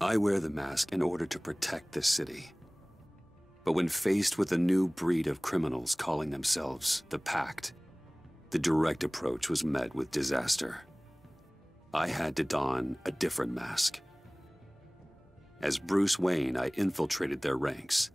I wear the mask in order to protect this city. But when faced with a new breed of criminals calling themselves the Pact, the direct approach was met with disaster. I had to don a different mask. As Bruce Wayne, I infiltrated their ranks.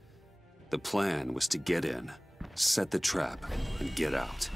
The plan was to get in, set the trap, and get out.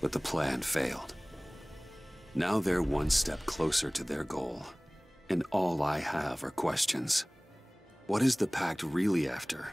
But the plan failed. Now they're one step closer to their goal. And all I have are questions. What is the Pact really after?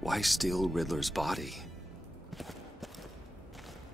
Why steal Riddler's body?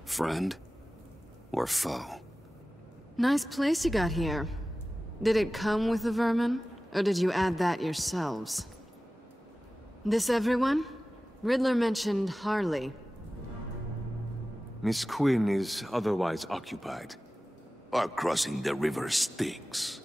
Friend or foe? Nice place you got here. Did it come with the vermin? Or did you add that yourselves? This everyone? Riddler mentioned Harley. Miss Quinn is otherwise occupied. Are crossing the river Styx.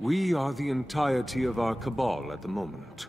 We are the entirety of our cabal at the moment.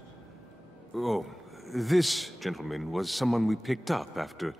Oh, this gentleman was someone we picked up after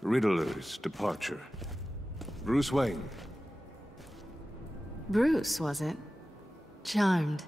Riddler's departure. Bruce Wayne. Bruce, was it? Charmed.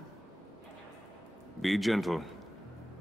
Be gentle.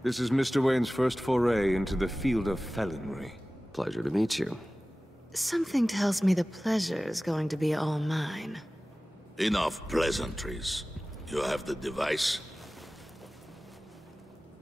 This is Mr. Wayne's first foray into the field of felonry. Pleasure to meet you. Something tells me the pleasure is going to be all mine. Enough pleasantries. You have the device?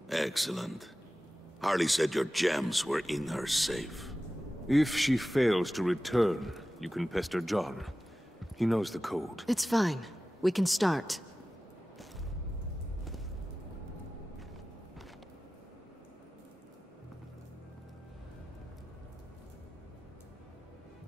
Excellent. Harley said your gems were in her safe. If she fails to return, you can pester John. He knows the code. It's fine. We can start.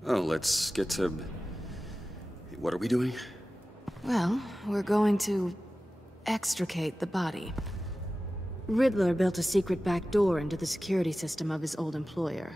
Oh, let's get to... What are we doing? Well, we're going to... extricate the body. Riddler built a secret back door into the security system of his old employer.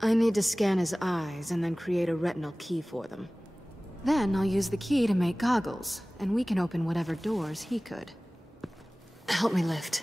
I need to scan his eyes and then create a retinal key for them. Then I'll use the key to make goggles, and we can open whatever doors he could. Help me lift.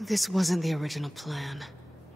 This wasn't the original plan.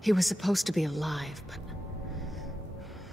He was supposed to be alive, but...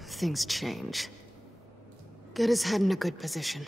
Things change. Get his head in a good position.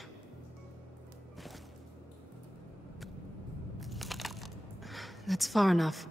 That's far enough.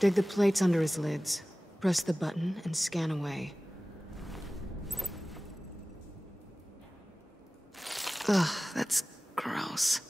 Dig the plates under his lids. Press the button and scan away. Ugh, that's gross.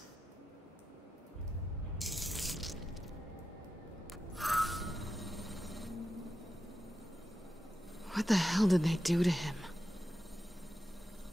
What the hell did they do to him?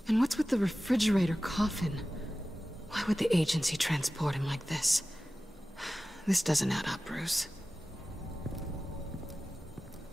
And what's with the refrigerator coffin? Why would the agency transport him like this? This doesn't add up, Bruce.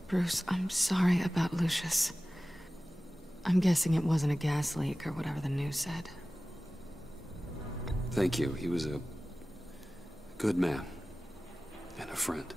Bruce, I'm sorry about Lucius. I'm guessing it wasn't a gas leak or whatever the news said. Thank you. He was a... good man. And a friend.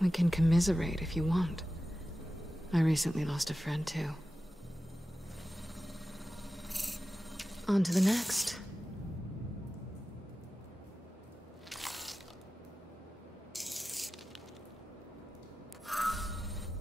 We can commiserate if you want. I recently lost a friend, too. On to the next.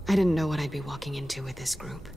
I didn't know what I'd be walking into with this group,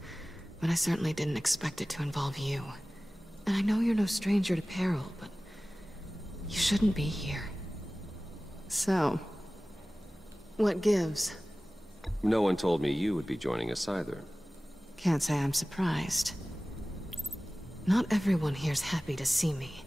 but I certainly didn't expect it to involve you. And I know you're no stranger to peril, but you shouldn't be here. So, what gives? No one told me you would be joining us either. Can't say I'm surprised. Not everyone here's happy to see me.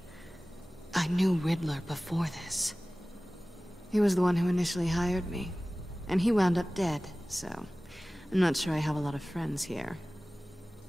I knew Riddler before this. He was the one who initially hired me. And he wound up dead, so... I'm not sure I have a lot of friends here.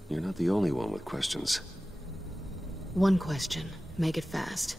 You're not the only one with questions. One question. Make it fast.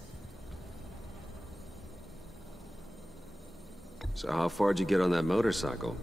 So how far'd you get on that motorcycle?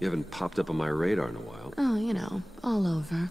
You haven't popped up on my radar in a while. Oh, you know, all over.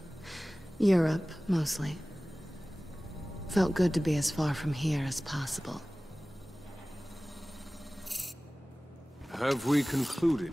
Europe, mostly. Felt good to be as far from here as possible. Have we concluded?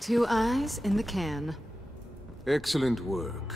Two eyes in the can. Excellent work.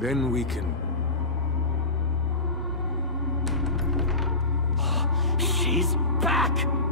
Then we can... She's back!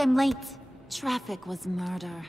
Sorry I'm late. Traffic was murder.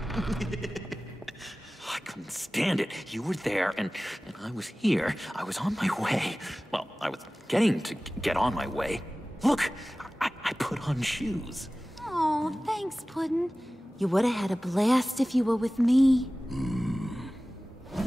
I couldn't stand it. You were there, and, and I was here. I was on my way. Well, I was getting to get on my way. Look, I, I put on shoes. Oh, thanks, Puddin'. You would have had a blast if you were with me. Hmm.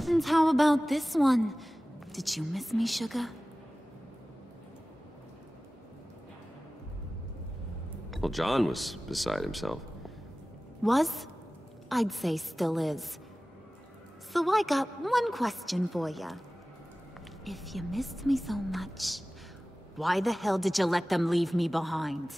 And how about this one? Did you miss me, Sugar? Well, John was beside himself. Was? I'd say still is. So I got one question for ya. If you missed me so much, why the hell did you let them leave me behind?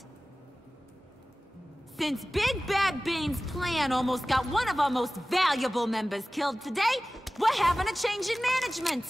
Since Big Bad Bane's plan almost got one of our most valuable members killed today, we're having a change in management.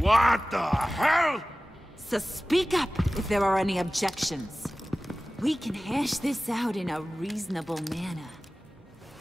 What the hell? So speak up if there are any objections. We can hash this out in a reasonable manner.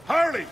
Harley!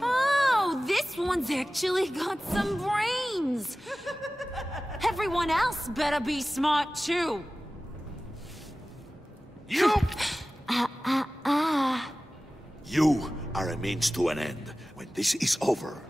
Oh, this one's actually got some brains. Everyone else better be smart too. You! Ah, ah, ah. You are a means to an end. When this is over,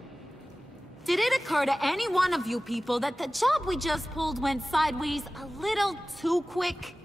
occur to any one of you people that the job we just pulled went sideways a little too quick?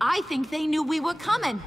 I think they knew we were coming.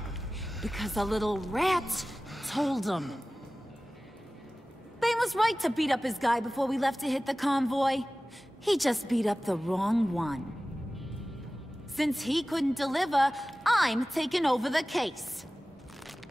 Because a little rat told them. Bane was right to beat up his guy before we left to hit the convoy. He just beat up the wrong one. Since he couldn't deliver, I'm taking over the case.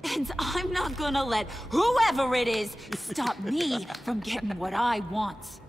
And I'm not gonna let whoever it is stop me from getting what I want.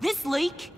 This leak,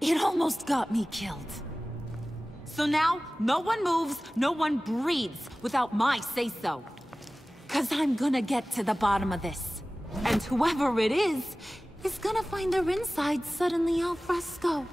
it almost got me killed. So now, no one moves, no one breathes without my say-so. Cause I'm gonna get to the bottom of this. And whoever it is, is gonna find their insides suddenly al fresco.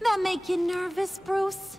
That make you nervous, Bruce?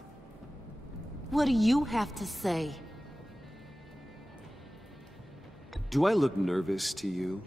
What do you have to say? Do I look nervous to you?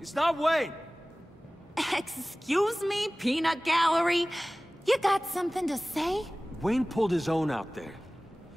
It's not Wayne. Excuse me, peanut gallery? You got something to say? Wayne pulled his own out there.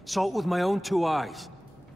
Saw it with my own two eyes.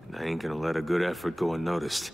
And I ain't gonna let a good effort go unnoticed.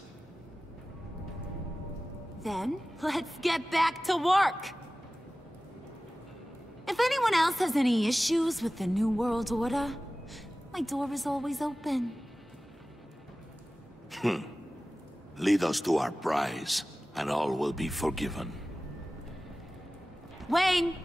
Then, let's get back to work. If anyone else has any issues with the New World Order, my door is always open. Hmm. lead us to our prize, and all will be forgiven. Wayne,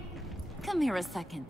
come here a second.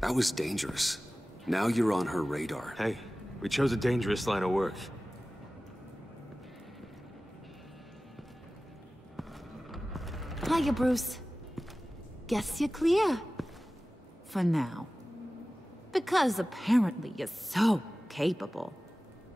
That was dangerous. Now you're on her radar. Hey, we chose a dangerous line of work. Hiya, Bruce. Guess you're clear. For now. Because apparently you're so capable.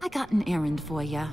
I got an errand for ya.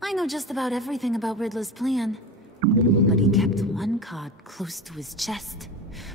I know just about everything about Riddler's plan. But he kept one card close to his chest.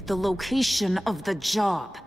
The location of the job.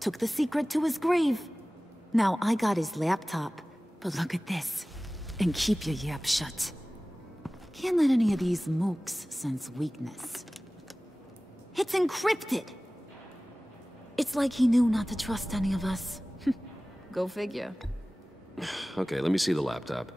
Took the secret to his grave. Now I got his laptop. But look at this. And keep your yap shut. Can't let any of these mooks sense weakness. It's encrypted! It's like he knew not to trust any of us. Go figure. Okay, let me see the laptop.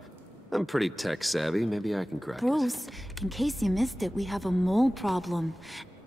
I'm pretty tech savvy. Maybe I can crack it. Bruce, in case you missed it, we have a mole problem.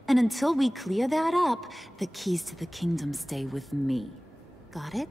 And until we clear that up, the keys to the kingdom stay with me. Got it?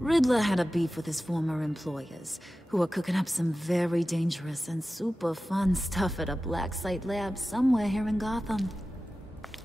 Riddler had a beef with his former employers, who were cooking up some very dangerous and super fun stuff at a black site lab somewhere here in Gotham.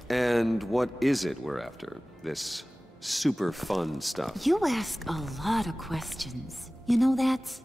And what is it we're after? This super fun stuff. You ask a lot of questions. You know that?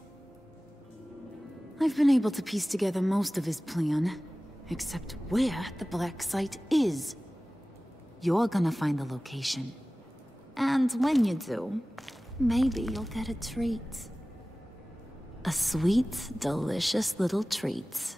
I've been able to piece together most of his plan, except where the black site is. You're gonna find the location. And when you do, maybe you'll get a treat. A sweet, delicious little treat.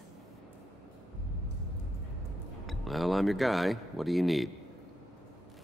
Well, I'm your guy. What do you need?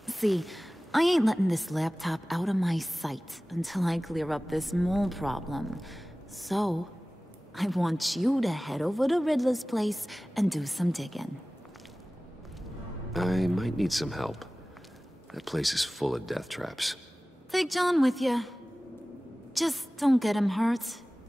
See, I ain't letting this laptop out of my sight until I clear up this mole problem. So, I want you to head over to Riddler's place and do some digging. I might need some help. That place is full of death traps. Take John with you. Just don't get him hurt.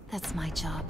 That's my job.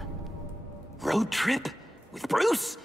Road trip? With Bruce?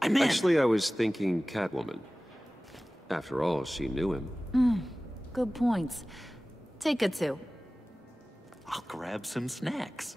I'm in. Actually, I was thinking Catwoman. After all, she knew him. Mm, good points. Take it too. I'll grab some snacks.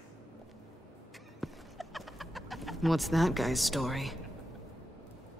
What's that guy's story?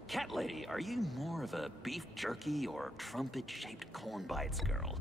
Cat lady, are you more of a beef jerky or trumpet-shaped corn bites girl?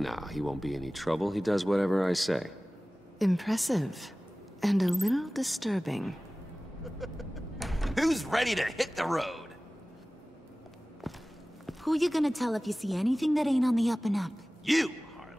Nah, he won't be any trouble. He does whatever I say. Impressive. And a little disturbing. Who's ready to hit the road? Who you gonna tell if you see anything that ain't on the up and up? You, Harley.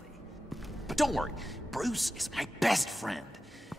But don't worry, Bruce is my best friend.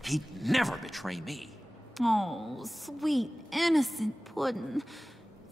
He'd never betray me. Oh, sweet, innocent Puddin'.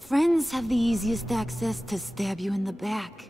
Friends have the easiest access to stab you in the back.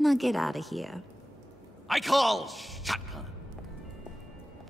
Now get out of here. I call shotgun.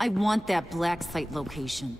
I want that black site location.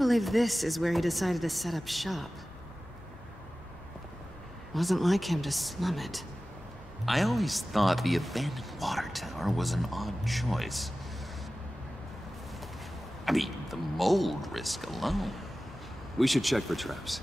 Believe this is where he decided to set up shop. Wasn't like him to slum it. I always thought the abandoned water tower was an odd choice. I mean, the mold risk alone. We should check for traps.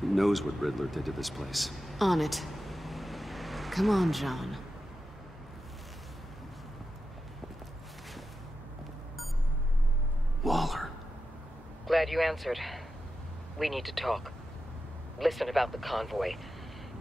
Who knows what Riddler did to this place? On it. Come on, John. Waller. Glad you answered. We need to talk. Listen about the convoy.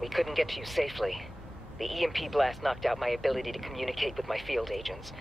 We couldn't get to you safely. The EMP blast knocked out my ability to communicate with my field agents.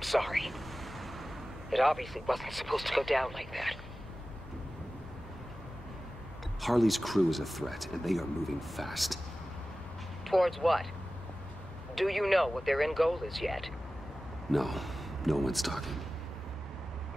Sorry. It obviously wasn't supposed to go down like that. Harley's crew is a threat, and they are moving fast. Towards what? Do you know what their end goal is yet? No, no one's talking.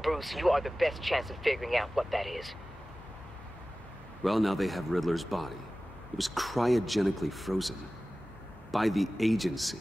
Bruce, you are the best chance of figuring out what that is. Well, now they have Riddler's body. It was cryogenically frozen. By the agency.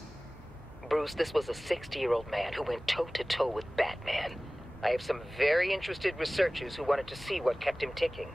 Bruce, this was a 60-year-old man who went toe-to-toe with Batman. I have some very interested researchers who wanted to see what kept him ticking.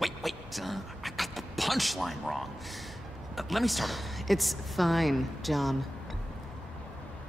Wait, wait, uh, I got the punchline wrong. Uh, let me start over. It's fine, John.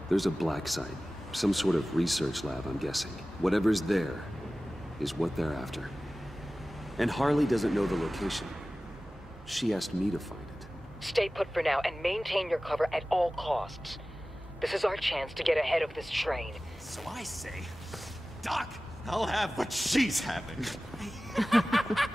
There's a black site. Some sort of research lab, I'm guessing. Whatever's there is what they're after. And Harley doesn't know the location. She asked me to find it. Stay put for now and maintain your cover at all costs. This is our chance to get ahead of this train. So I say, Doc, I'll have what she's having.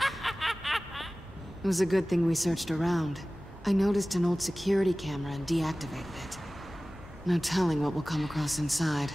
It was a good thing we searched around. I noticed an old security camera and deactivated it. No telling what we'll come across inside.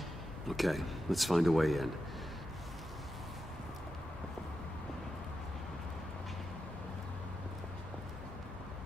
Okay, let's find a way in.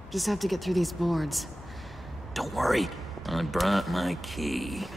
Just have to get through these boards. Don't worry, I brought my key.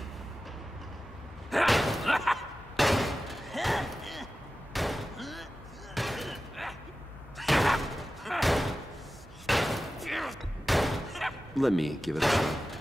Let me give it a shot.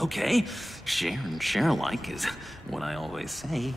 Okay, share and share alike is what I always say.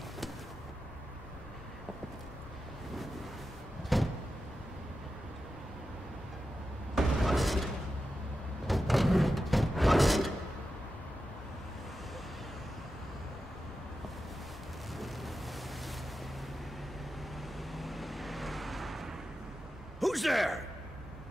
Who's there?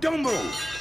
Don't move!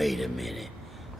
Wait a minute.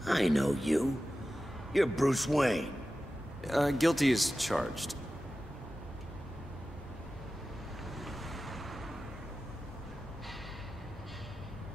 I know you. You're Bruce Wayne. Uh, guilty is charged.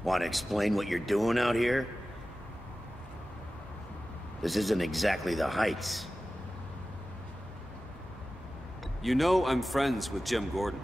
Want to explain what you're doing out here? This isn't exactly the Heights. You know I'm friends with Jim Gordon.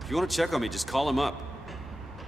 If you want to check on me, just call him up.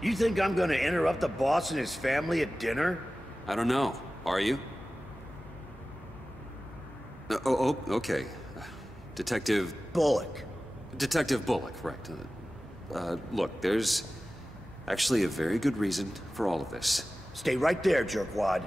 You think I'm gonna interrupt the boss and his family at dinner? I don't know. Are you? Uh, oh, oh, okay. Detective... Bullock. Detective Bullock, right. Uh, uh, look, there's actually a very good reason for all of this. Stay right there, jerkwad.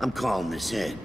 I'm calling this in.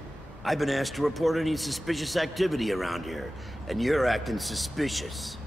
I've been asked to report any suspicious activity around here, and you're acting suspicious.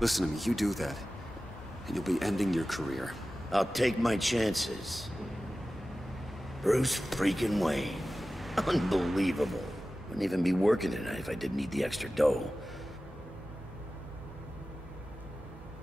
Listen to me, you do that, and you'll be ending your career. I'll take my chances. Bruce freaking Wayne. Unbelievable. Wouldn't even be working tonight if I didn't need the extra dough.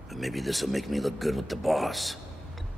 But maybe this'll make me look good with the boss.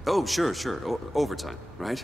Oh, sure, sure. O overtime, right?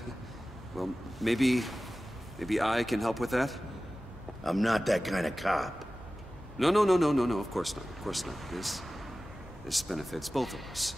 Well, maybe... Maybe I can help with that? I'm not that kind of cop. No, no, no, no, no, no, of course not, of course not. This... This benefits both of us.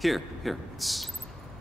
Here, here, it's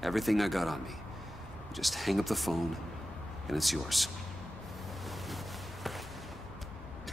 everything I got on me. Just hang up the phone, and it's yours.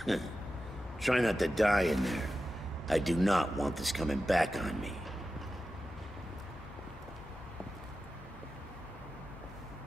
Try not to die in there. I do not want this coming back on me.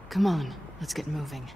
Come on, let's get moving.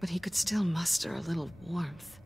But he could still muster a little warmth.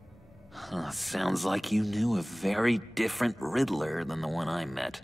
Huh, sounds like you knew a very different Riddler than the one I met.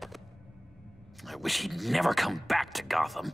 I wish he'd never come back to Gotham.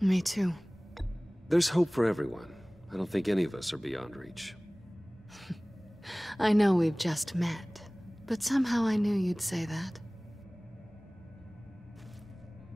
Me too. There's hope for everyone. I don't think any of us are beyond reach. I know we've just met, but somehow I knew you'd say that.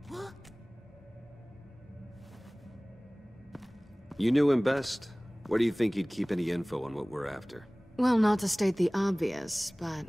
What? You knew him best. Where do you think he'd keep any info on what we're after? Well, not to state the obvious, but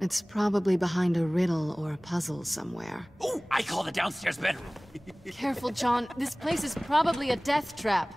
it's probably behind a riddle or a puzzle somewhere. Oh, I call the downstairs bedroom. Careful, John. This place is probably a death trap.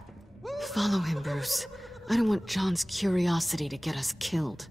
Follow him, Bruce. I don't want John's curiosity to get us killed.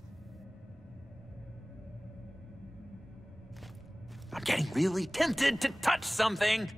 I'm getting really tempted to touch something.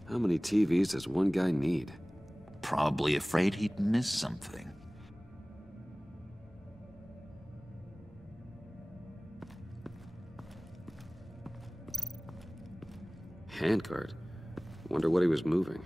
How many TVs does one guy need? Probably afraid he'd miss something. Handcart? Wonder what he was moving.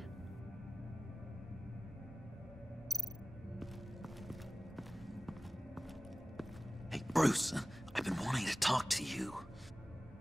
Hey, Bruce, uh, I've been wanting to talk to you.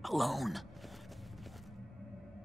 Alone.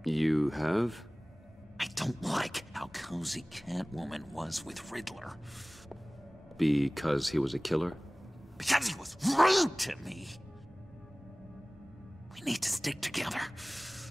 You have? I don't like how cozy Catwoman was with Riddler. Because he was a killer? Because he was rude to me. We need to stick together.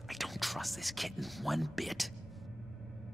I don't trust this kitten one bit.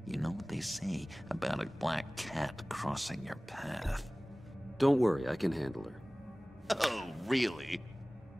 You know what they say about a black cat crossing your path? Don't worry, I can handle her. Oh, really?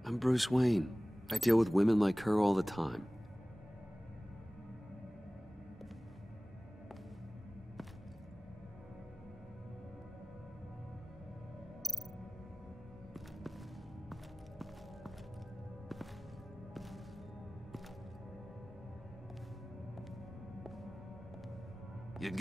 I'm Bruce Wayne. I deal with women like her all the time.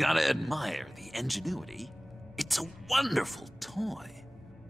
Gotta admire the ingenuity. It's a wonderful toy.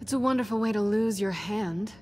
It's a wonderful way to lose your hand.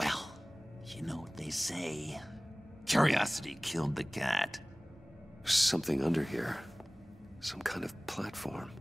Well, you know what they say. Curiosity killed the cat. There's something under here. Some kind of platform.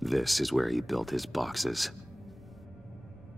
This is where he built his boxes.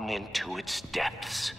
down into its depths.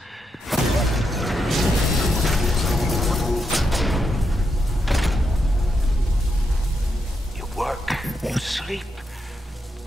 You work, you sleep,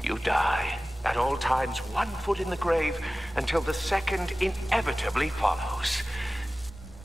you die. At all times, one foot in the grave until the second inevitably follows.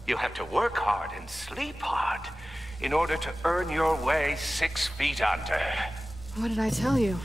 You have to work hard and sleep hard in order to earn your way six feet under. What did I tell you?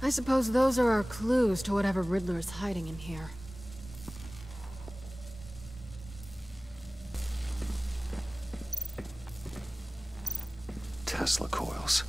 I suppose those are our clues to whatever Riddler is hiding in here. Tesla coils.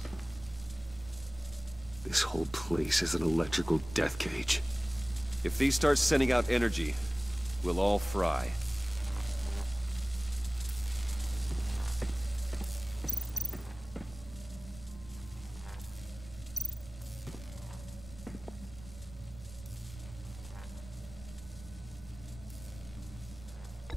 This whole place is an electrical death cage. If these start sending out energy, we'll all fry.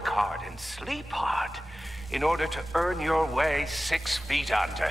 Work hard and sleep hard in order to earn your way six feet under.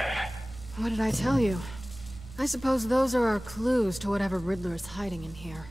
What did I tell you? I suppose those are our clues to whatever Riddler is hiding in here.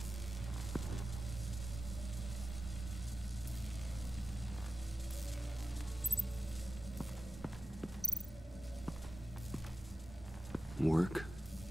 Work,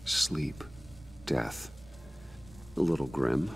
sleep, death. A little grim.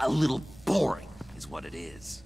A little boring is what it is.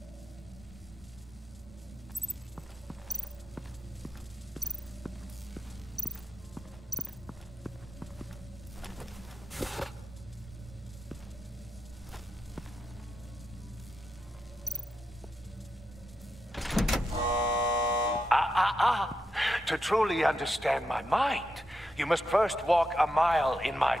To truly understand my mind, you must first walk a mile in my.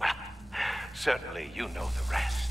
Well, certainly you know the rest.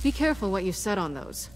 Be careful what you said on those.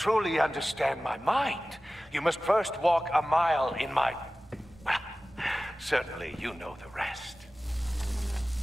Truly understand my mind, you must first walk a mile in my. Well, certainly you know the rest.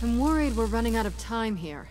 I'm worried we're running out of time here.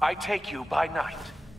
I take you by night,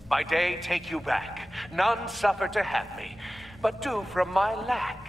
By day, take you back. None suffer to have me, but do from my lack.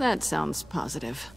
That sounds positive.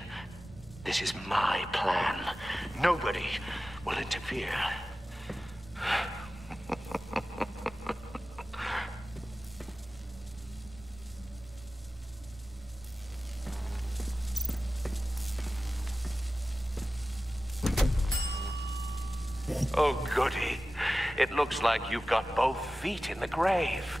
You've got both feet in the grave.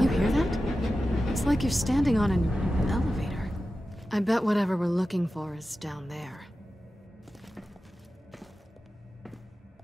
You hear that? It's like you're standing on an elevator. I bet whatever we're looking for is down there.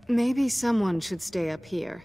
Maybe someone should stay up here.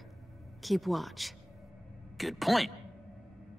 Keep watch. Good point.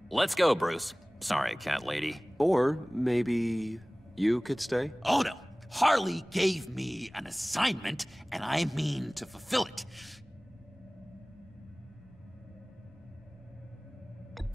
Let's go, Bruce. Sorry, cat lady. Or maybe you could stay? Oh no. Harley gave me an assignment, and I mean to fulfill it.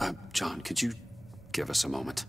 Uh, John, could you give us a moment?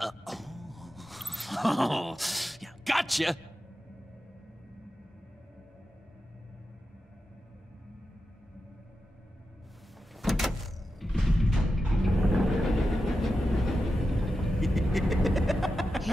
Uh, oh. oh. Yeah, gotcha.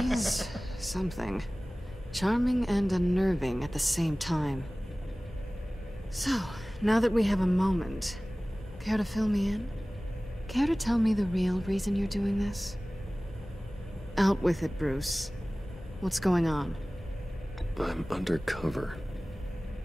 He's something. Charming and unnerving at the same time. So, now that we have a moment, care to fill me in? Care to tell me the real reason you're doing this? Out with it, Bruce. What's going on? I'm undercover.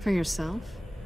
For yourself?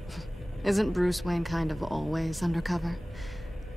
Isn't Bruce Wayne kind of always undercover?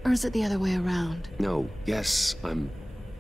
Or is it the other way around? No, yes, I'm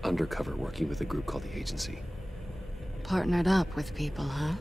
undercover working with a group called the Agency. Partnered up with people, huh?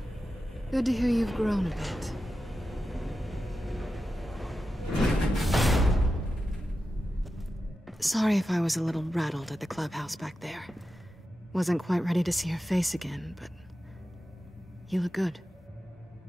Good to hear you've grown a bit. Sorry if I was a little rattled at the clubhouse back there. Wasn't quite ready to see your face again, but... You look good.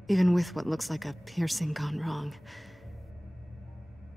Even with what looks like a piercing gone wrong.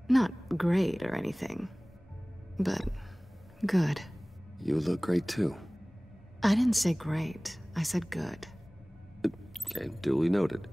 Not great or anything, but good. You look great too. I didn't say great. I said good. Okay, duly noted.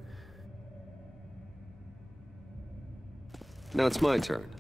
Now it's my turn.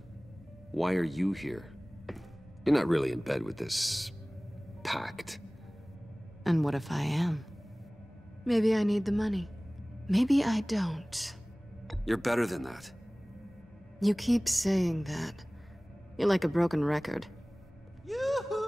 Why are you here? You're not really in bed with this... pact. And what if I am? Maybe I need the money. Maybe I don't. You're better than that. You keep saying that. You're like a broken record. Yoo-hoo!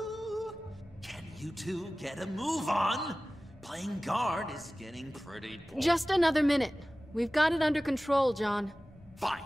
Can you two get a move on? Playing guard is getting pretty boring. Just another minute. We've got it under control, John. Fine.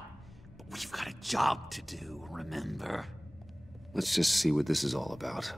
But we've got a job to do, remember? Let's just see what this is all about.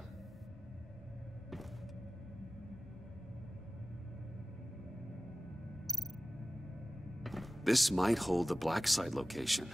This might hold the black site location.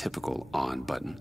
Typical on button.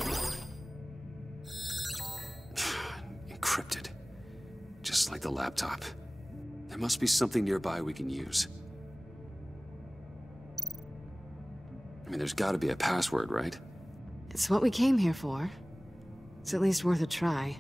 Encrypted. Just like the laptop. There must be something nearby we can use. I mean, there's gotta be a password, right? It's what we came here for. It's at least worth a try.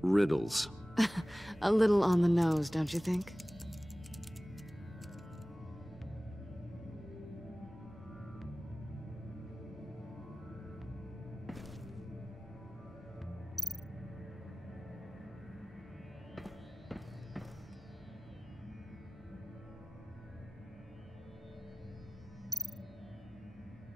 Riddles. a little on the nose, don't you think?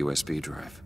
USB drive.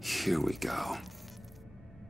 Here we go.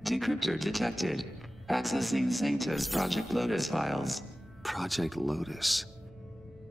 Decryptor detected. Accessing Sanctus Project Lotus files. Project Lotus.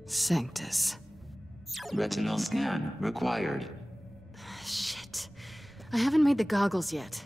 Sanctus. Retinal scan required. Shit. I haven't made the goggles yet.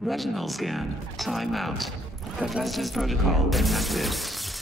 Retinal scan. Timeout. Hephaestus protocol enacted.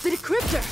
The decryptor!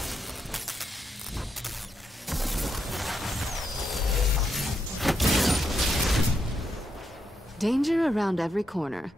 Danger around every corner.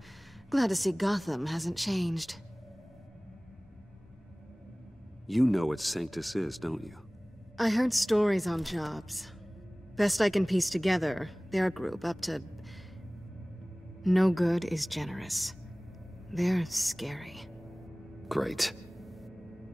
Glad to see Gotham hasn't changed. You know what Sanctus is, don't you? I heard stories on jobs. Best I can piece together, they're a group up to... No good is generous. They're scary. Great.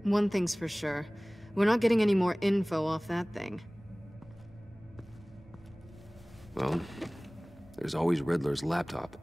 One thing's for sure. We're not getting any more info off that thing. Well, there's always Riddler's laptop.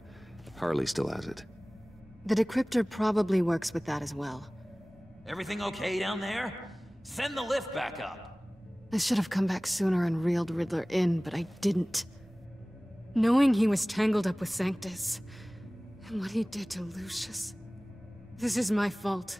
Harley still has it. The decryptor probably works with that as well. Everything okay down there? Send the lift back up. I should have come back sooner and reeled Riddler in, but I didn't. Knowing he was tangled up with Sanctus, and what he did to Lucius. This is my fault.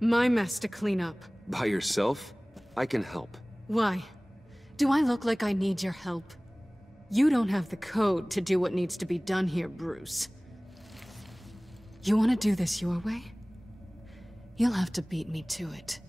My mess to clean up. By yourself? I can help. Why? Do I look like I need your help? You don't have the code to do what needs to be done here, Bruce. You want to do this your way? You'll have to beat me to it.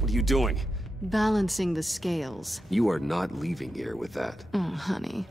What are you doing? Balancing the scales. You are not leaving here with that. Oh, honey.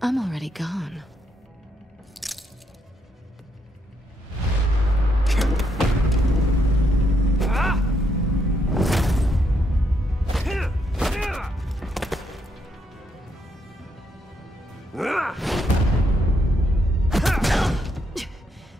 I'm already gone.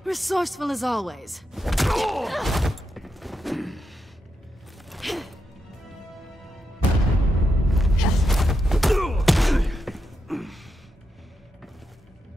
Resourceful as always.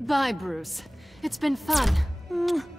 Bye, Bruce. It's been fun. Mm.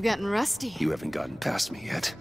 You've gotten rusty. You haven't gotten past me yet.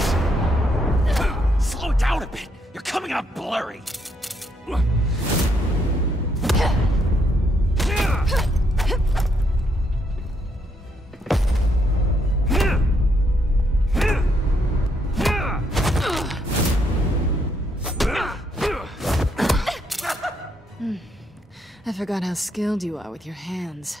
How skilled you are with your hands.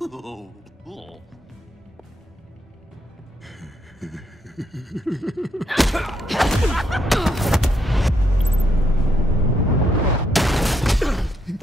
Ooh, ooh.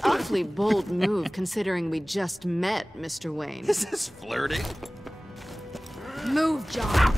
Awfully bold move, considering we just met, Mr. Wayne. Is this flirting? Move, John!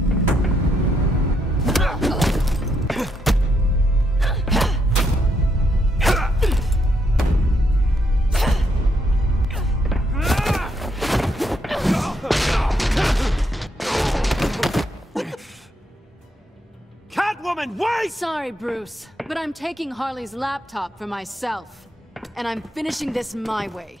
Sorry, Bruce, but I'm taking Harley's laptop for myself. And I'm finishing this my way.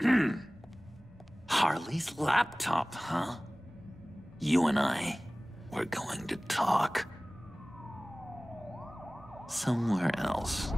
Harley's laptop, huh? You and I, we're going to talk. Somewhere else.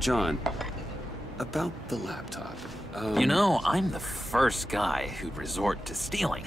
John, about the laptop. Um, You know, I'm the first guy who'd resort to stealing.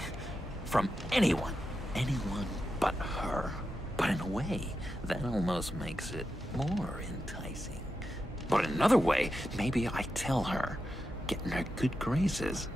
From anyone. Anyone but her. But in a way, that almost makes it more enticing. But in another way, maybe I tell her, get in her good graces.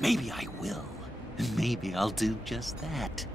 Maybe I will. And maybe I'll do just that.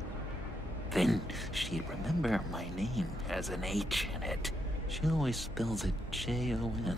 Then she'd remember my name has an H in it. She always spells it J-O-N.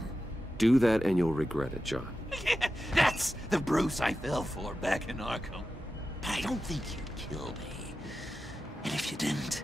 Do that and you'll regret it, John. That's the Bruce I fell for back in Arkham. But I don't think you'd kill me. And if you didn't,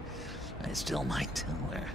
I still might tell her.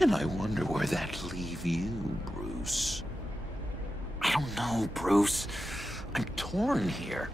And I wonder where that'd leave you, Bruce. I don't know, Bruce. I'm torn here.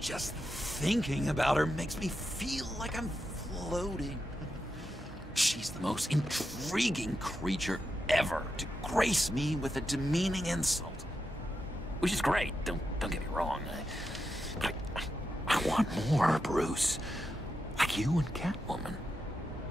Just thinking about her makes me feel like I'm floating. The most intriguing creature ever to grace me with a demeaning insult. Which is great, don't, don't get me wrong. But I, I want more, Bruce. Like you and Catwoman.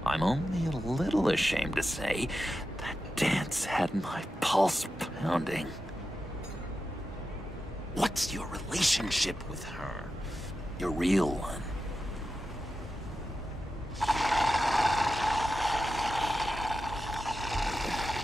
I'm only a little ashamed to say that dance had my pulse pounding. What's your relationship with her? Your real one.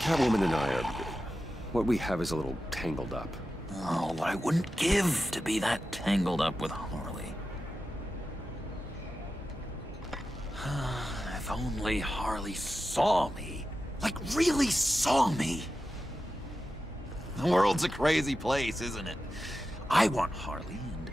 Catwoman and I are... What we have is a little tangled up. Oh, what I wouldn't give to be that tangled up with Harley. if only Harley saw me. Like, really saw me. The world's a crazy place, isn't it? I want Harley, and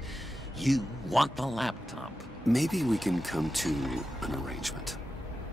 you want the laptop. Maybe we can come to an arrangement.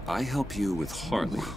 I help you with Harley.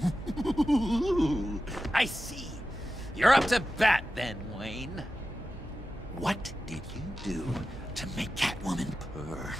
I see. You're up to bat then, Wayne. What did you do to make Catwoman purr?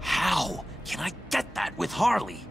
How can I get that with Harley?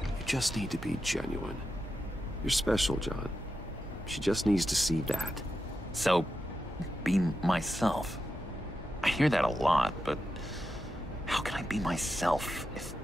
You just need to be genuine. You're special, John. She just needs to see that. So, be myself. I hear that a lot, but how can I be myself if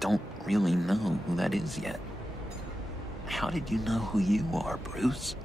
don't really know who that is yet? How did you know who you are, Bruce?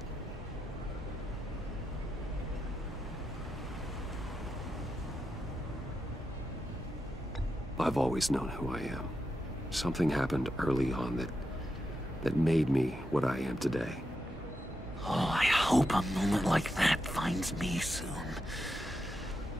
I've always known who I am. Something happened early on that... that made me what I am today. Oh, I hope a moment like that finds me soon.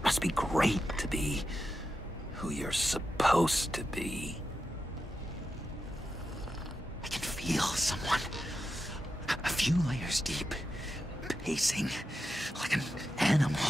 Must be great to be who you're supposed to be. I can feel someone a few layers deep, pacing like an animal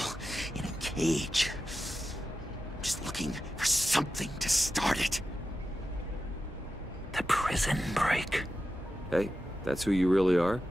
in a cage. Just looking for something to start it. The prison break. Hey, that's who you really are?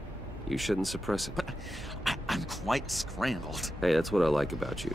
You shouldn't suppress it. But I, I'm quite scrambled. Hey, that's what I like about you.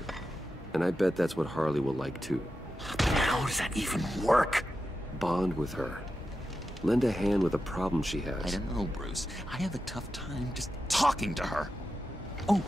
And I bet that's what Harley will like too. But how does that even work? Bond with her. Lend a hand with a problem she has. I don't know, Bruce. I have a tough time just talking to her. Oh,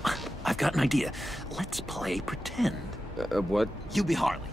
I've got an idea. Let's play pretend. Uh, what? You be Harley.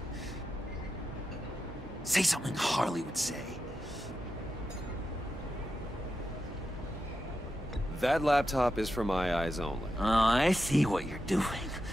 Say something Harley would say. That laptop is for my eyes only. Uh, I see what you're doing.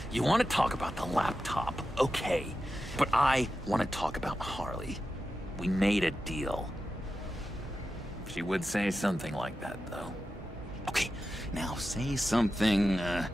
You want to talk about the laptop, okay. But I want to talk about Harley. We made a deal. She would say something like that, though. Okay, now say something, uh,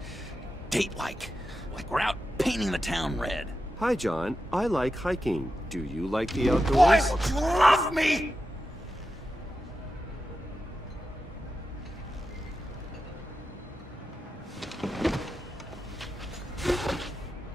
date-like. Like we're out painting the town red. Hi, John. I like hiking. Do you like the outdoors? Why would you love me?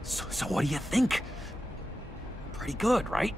So, so what do you think? Pretty good, right?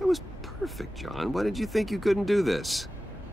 That was perfect, John. Why did you think you couldn't do this?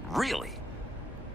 Really?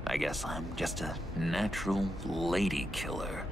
I guess I'm just a natural lady killer.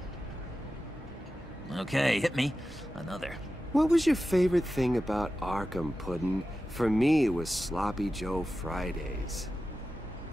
Okay, hit me. Another. What was your favorite thing about Arkham, Puddin'? For me, it was Sloppy Joe Fridays.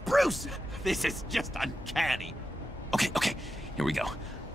Bruce, this is just uncanny. Okay, okay, here we go.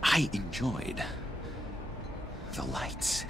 I enjoyed The lights.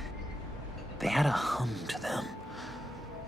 They had a hum to them.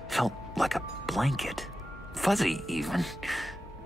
Felt like a blanket. Fuzzy, even.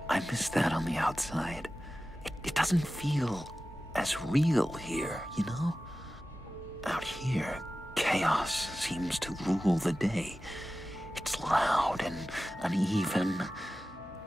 I miss that on the outside. It, it doesn't feel as real here, you know? Out here, chaos seems to rule the day. It's loud and uneven.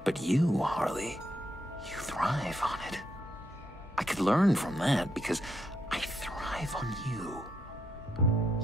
But you, Harley, you thrive on it. I could learn from that because I thrive on you.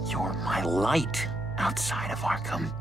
You're my light outside of Arkham.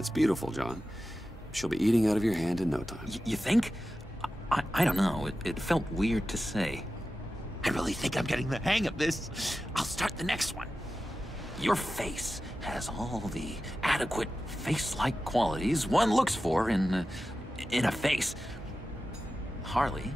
That's beautiful, John. She'll be eating out of your hand in no time. Y you think? I, I don't know. It, it felt weird to say. I really think I'm getting the hang of this. I'll start the next one. Your face has all the adequate face-like qualities one looks for in, uh, in a face. Harley,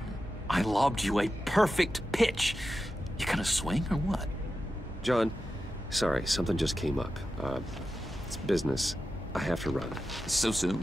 I lobbed you a perfect pitch. You gonna swing or what? John, sorry, something just came up. Uh, it's business. I have to run. So soon?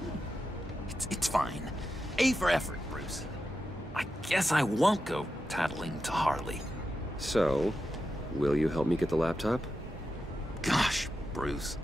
It's, it's fine. A for effort, Bruce. I guess I won't go tattling to Harley. So, will you help me get the laptop? Gosh, Bruce.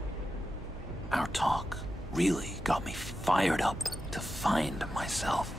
Our talk really got me fired up to find myself.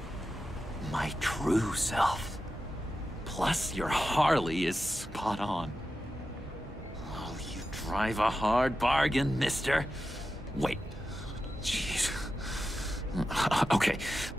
My true self. Plus, your Harley is spot on. Oh, you drive a hard bargain, mister. Wait. Jeez. Okay,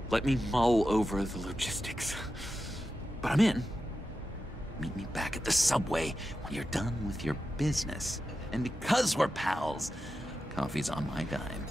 let me mull over the logistics. But I'm in. Meet me back at the subway when you're done with your business. And because we're pals, coffee's on my dime.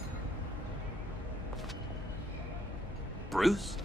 Bruce?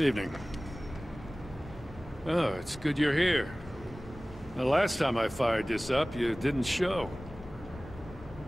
Evening. Oh, it's good you're here. The last time I fired this up, you didn't show.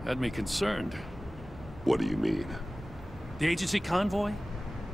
Had me concerned. What do you mean? The agency convoy?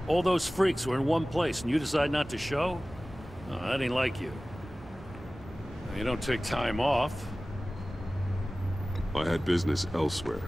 All those freaks were in one place and you decide not to show? Oh, that ain't like you. You don't take time off. I had business elsewhere.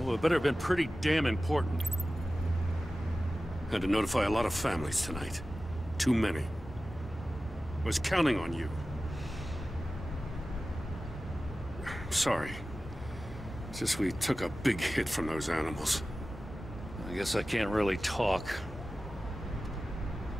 Well, it better have been pretty damn important. Had to notify a lot of families tonight. Too many. Was counting on you. Sorry. It's just we took a big hit from those animals. I guess I can't really talk.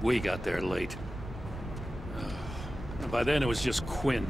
We got there late. And by then it was just Quinn.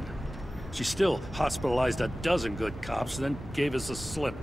She still hospitalized a dozen good cops, then gave us a slip.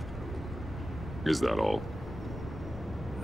Is that all?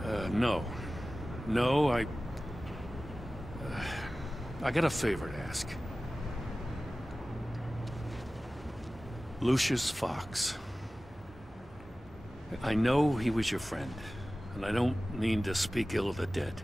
Uh, no. No, I... Uh, I got a favor to ask. Lucius Fox. I know he was your friend, and I don't mean to speak ill of the dead.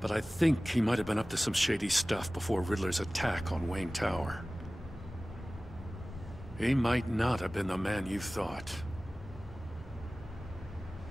But I think he might have been up to some shady stuff before Riddler's attack on Wayne Tower. He might not have been the man you thought.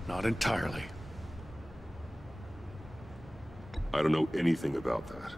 Not entirely. I don't know anything about that.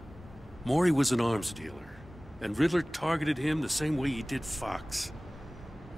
Maury was an arms dealer, and Riddler targeted him the same way he did Fox.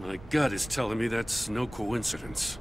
My gut is telling me that's no coincidence.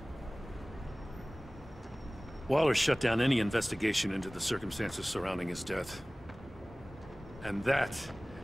Waller shut down any investigation into the circumstances surrounding his death. And that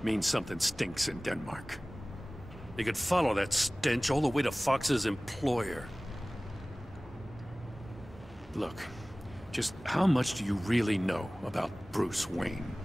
means something stinks in Denmark. They could follow that stench all the way to Fox's employer. Look, just how much do you really know about Bruce Wayne?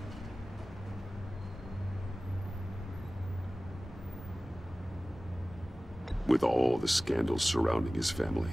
With all the scandals surrounding his family,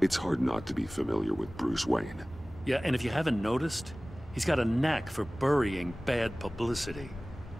it's hard not to be familiar with Bruce Wayne. Yeah, and if you haven't noticed, he's got a knack for burying bad publicity.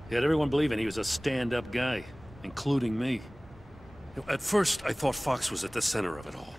He had everyone believing he was a stand-up guy, including me. At first, I thought Fox was at the center of it all.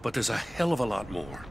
But there's a hell of a lot more.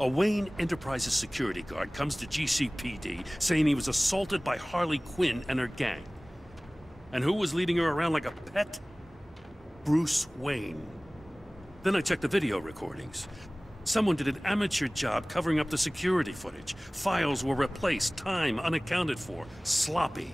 A Wayne Enterprises security guard comes to GCPD saying he was assaulted by Harley Quinn and her gang. And who was leading her around like a pet? Bruce Wayne. Then I checked the video recordings. Someone did an amateur job covering up the security footage. Files were replaced, time unaccounted for, sloppy.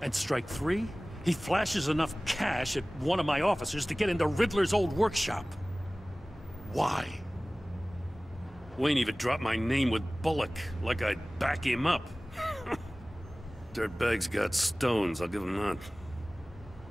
And strike three? He flashes enough cash at one of my officers to get into Riddler's old workshop. Why? Wayne even dropped my name with Bullock, like I'd back him up. Dirtbag's got stones, I'll give him that.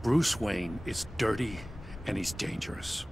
Bruce Wayne is dirty and he's dangerous.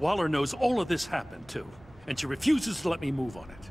Waller knows all of this happened, too, and she refuses to let me move on it.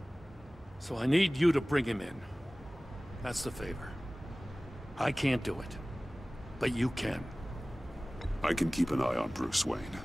So I need you to bring him in. That's the favor. I can't do it, but you can. I can keep an eye on Bruce Wayne.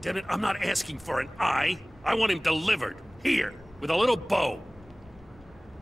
Damn it, I'm not asking for an eye. I want him delivered, here, with a little bow.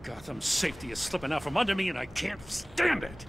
Gotham's safety is slipping out from under me and I can't stand it.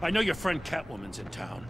I know your friend Catwoman's in town.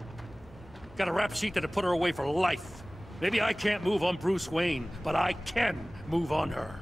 Got a rap sheet that'll put her away for life. Maybe I can't move on Bruce Wayne, but I can move on her.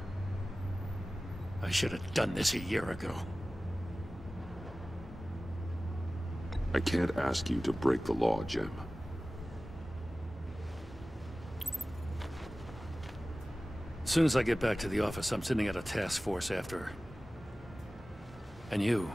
I should have done this a year ago. I can't ask you to break the law, Jim. As soon as I get back to the office, I'm sending out a task force after her. And you,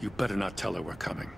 you better not tell her we're coming.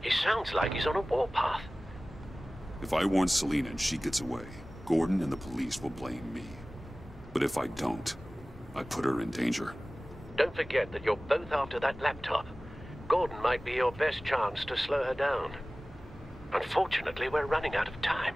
He sounds like he's on a warpath. If I warn Selina and she gets away, Gordon and the police will blame me. But if I don't, I put her in danger. Don't forget that you're both after that laptop. Gordon might be your best chance to slow her down. Unfortunately, we're running out of time.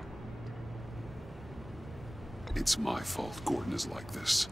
It's my fault Gordon is like this.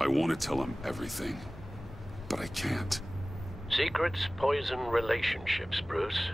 I want to tell him everything, but I can't. Secrets poison relationships, Bruce.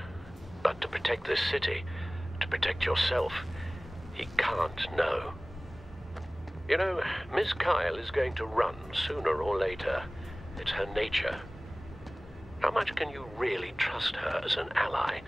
But to protect this city, to protect yourself, he can't know. You know, Miss Kyle is going to run sooner or later. It's her nature. How much can you really trust her as an ally?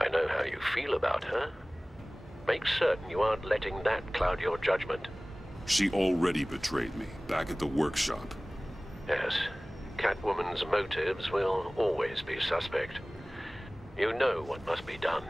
I know how you feel about her. Make certain you aren't letting that cloud your judgment. She already betrayed me, back at the workshop. Yes, Catwoman's motives will always be suspect. You know what must be done.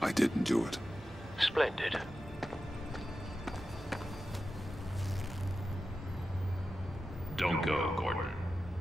I didn't do it. Splendid. Don't go, Gordon.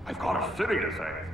I've got a city to save.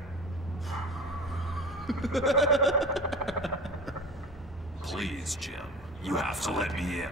Please, Jim. You have to let me in.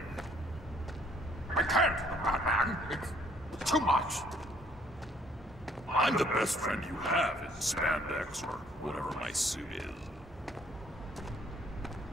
I can't, Batman. It's too much. I'm the best friend you have in spandex or whatever my suit is.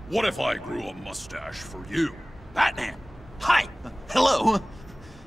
What if I grew a mustache for you? Batman! Hi! Uh, hello!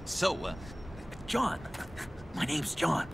So, uh, John. My name's John.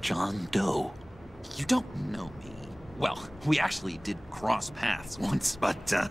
John Doe. You don't know me. Well, we actually did cross paths once, but, uh...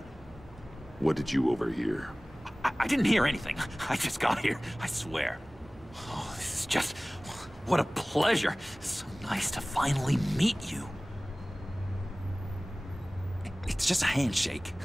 What did you overhear? I, I didn't hear anything. I just got here, I swear. Oh, this is just... What a pleasure. So nice to finally meet you. It's just a handshake.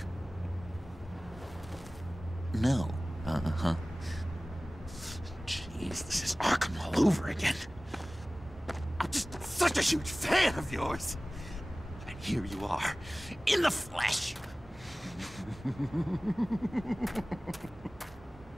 No. Uh-huh. Jeez, this is Arkham all over again. I'm just such a huge fan of yours. And here you are, in the flesh.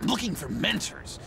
Looking for mentors,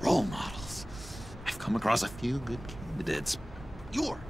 role models. I've come across a few good candidates. You're,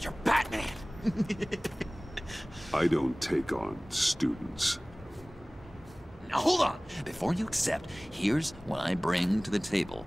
you're Batman. I don't take on students. Now hold on. Before you accept, here's what I bring to the table.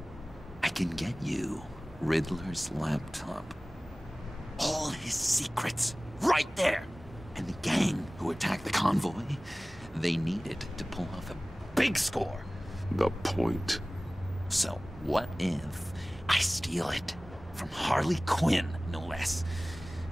I can get you Riddler's laptop. All his secrets, right there. And the gang who attacked the convoy, they need it to pull off a big score. The point. So what if I steal it from Harley Quinn, no less,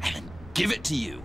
and then give it to you?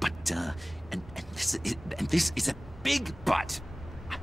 But, uh, and, and, this, is, and this is a big but.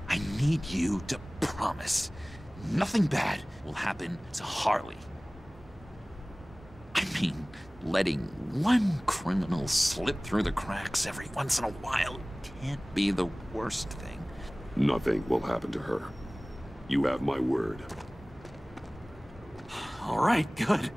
I need you to promise nothing bad will happen to Harley. I mean, letting one criminal slip through the cracks every once in a while can't be the worst thing. Nothing will happen to her. You have my word. All right, good.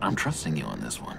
I'm trusting you on this one.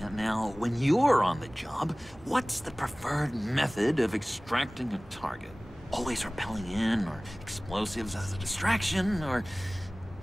Now, now, when you're on the job, what's the preferred method of extracting a target? Always rappelling in, or explosives as a distraction, or...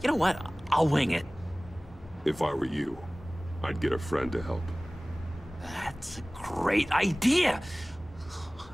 You know what? I'll wing it. If I were you, I'd get a friend to help. That's a great idea!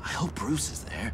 I hope Bruce is there.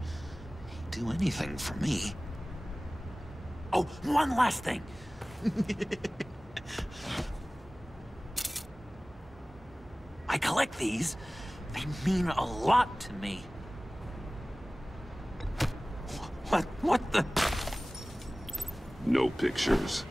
He'd do anything for me. Oh, one last thing! I collect these. They mean a lot to me. What, what the? No pictures.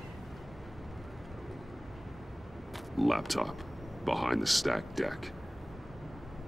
Laptop. Behind the stack deck.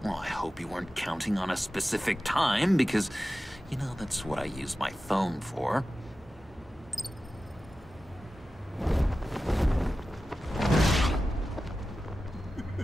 Well, I hope you weren't counting on a specific time, because, you know, that's what I use my phone for.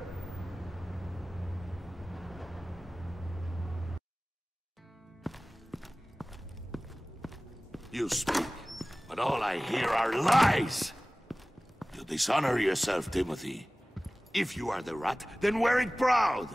You speak, but all I hear are lies! You dishonor yourself, Timothy. If you are the rat, then wear it proud!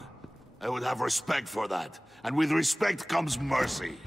I would have respect for that, and with respect comes mercy.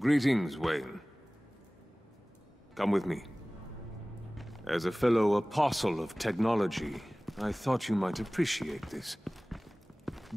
Greetings, Wayne. Come with me. As a fellow apostle of technology, I thought you might appreciate this.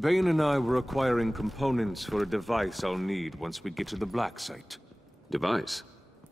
Bane and I were acquiring components for a device I'll need once we get to the Black Site. Device?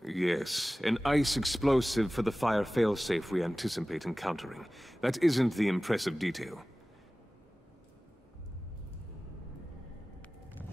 Yes, an ice explosive for the fire failsafe we anticipate encountering. That isn't the impressive detail.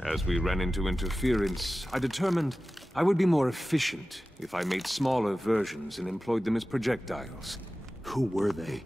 As we ran into interference, I determined I would be more efficient if I made smaller versions and employed them as projectiles. Who were they?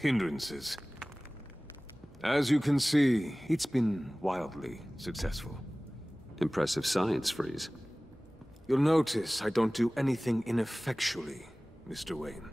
Hindrances. As you can see, it's been wildly successful. Impressive science, Freeze. You'll notice I don't do anything ineffectually, Mr. Wayne.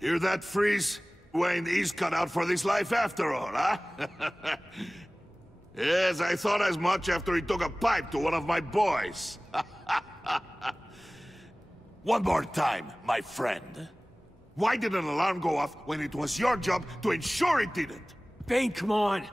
Hear that, Freeze? Wayne he's cut out for this life after all, huh? yes, I thought as much after he took a pipe to one of my boys. one more time, my friend. Why did an alarm go off when it was your job to ensure it didn't? Bane, come on!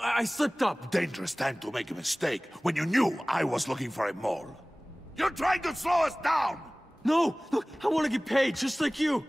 I, I slipped up. Dangerous time to make a mistake when you knew I was looking for a mole. You're trying to slow us down! No! Look, I want to get paid, just like you!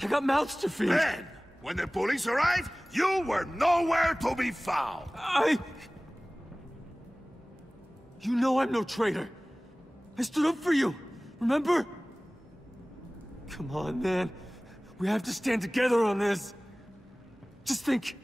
I got mouths to feed! Then, when the police arrived, you were nowhere to be found! I... You know I'm no traitor. I stood up for you, remember? Come on, man. We have to stand together on this. Just think.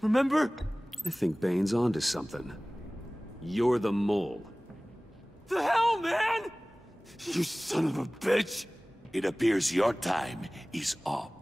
Remember? I think Bane's onto something. You're the mole. The hell, man? You son of a bitch! It appears your time is up.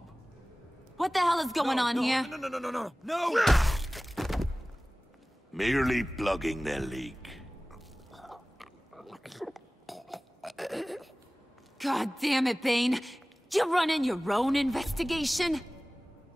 What the hell is going no, on no, here? No, no, no, no, no, no! no! Merely plugging the leak. God damn it, Bane. You're running your own investigation?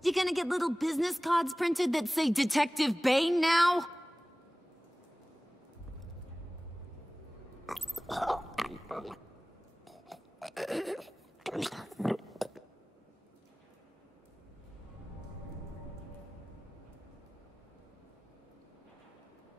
You gonna get little business cards printed that say Detective Bane now?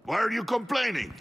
Why are you complaining?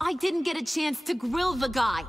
I didn't get a chance to grill the guy.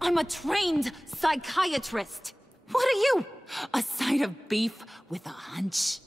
I'm a trained psychiatrist. What are you? A side of beef with a hunch?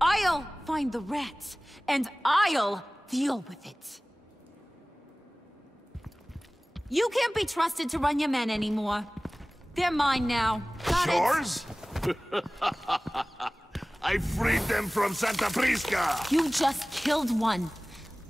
I'll find the rats, and I'll deal with it. You can't be trusted to run your men anymore. They're mine now. Got Yours? I freed them from Santa Prisca! You just killed one.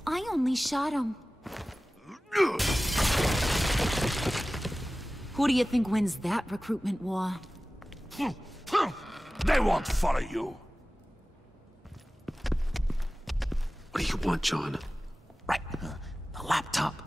I only shot him. Who do you think wins that recruitment war? They won't follow you. What do you want, John? Right, uh, the laptop.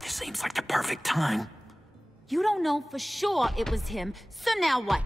This seems like the perfect time. You don't know for sure it was him, so now what?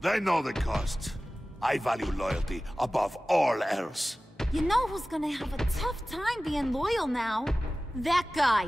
They know the cost. I value loyalty above all else. You know who's gonna have a tough time being loyal now? That guy.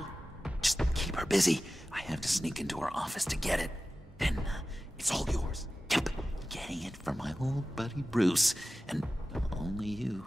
Just keep her busy. I have to sneak into her office to get it. Then uh, it's all yours. Yep, getting it from my old buddy Bruce. And only you.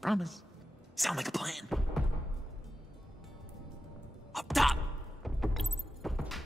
Promise. Sound like a plan. Up top!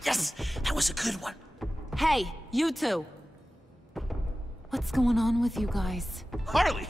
Yes, that was a good one. Hey, you two. What's going on with you guys? Harley!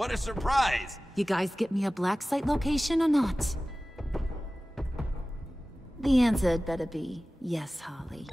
What a surprise! You guys get me a black site location or not? The answer had better be yes, Harley.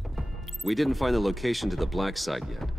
We didn't find the location to the black site yet,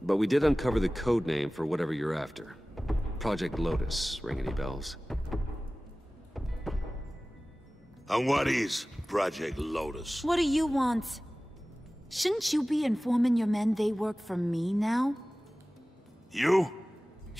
but we did uncover the code name for whatever you're after. Project Lotus. Ring any bells? And what is Project Lotus? What do you want? Shouldn't you be informing your men they work for me now? You?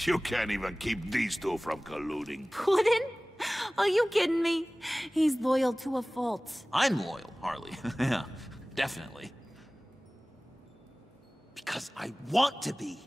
You can't even keep these two from colluding. Puddin'? Are you kidding me? He's loyal to a fault. I'm loyal, Harley. yeah, definitely. Because I want to be.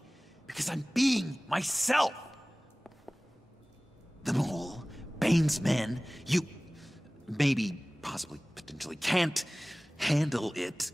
Because I'm being myself. The mole, Bane's men, you maybe, possibly, potentially can't handle it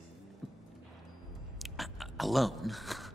alone.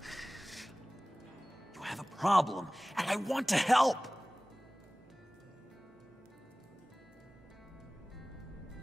You have a problem, and I want to help.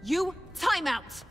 You time out.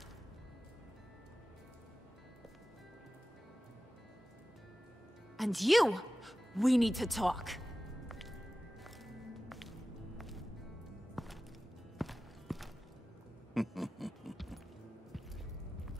And you, we need to talk.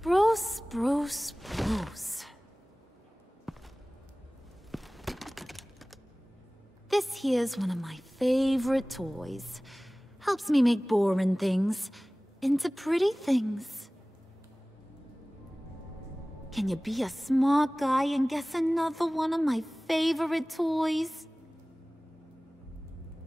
Bruce, Bruce, Bruce. This here's one of my favorite toys. Helps me make boring things into pretty things. Can you be a smart guy and guess another one of my favorite toys?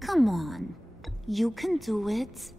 Come on. You can do it.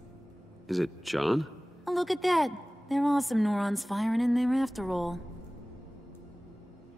Is it John? Oh, look at that. There are some neurons firing in there after all.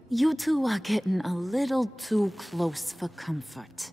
You two are getting a little too close for comfort.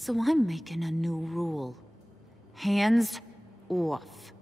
So I'm making a new rule. Hands off.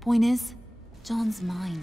Point is, John's mine,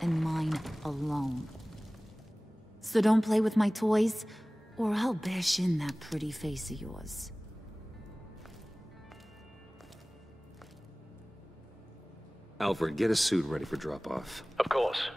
and mine alone. So don't play with my toys, or I'll bash in that pretty face of yours. Alfred, get a suit ready for drop-off. Of course.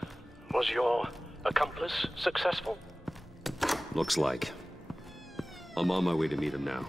Was your accomplice successful? Looks like. I'm on my way to meet him now.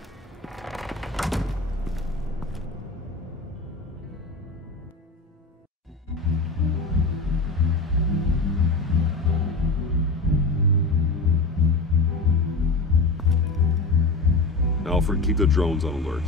Alfred, keep the drones on alert.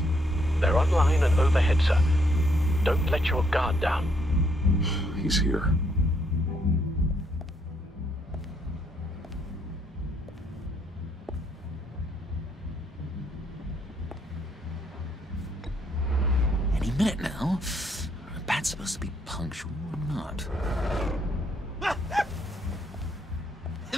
They're online and overhead, sir. Don't let your guard down. He's here.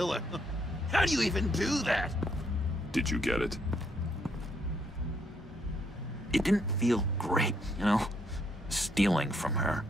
Killer. How do you even do that? Did you get it? It didn't feel great, you know? Stealing from her.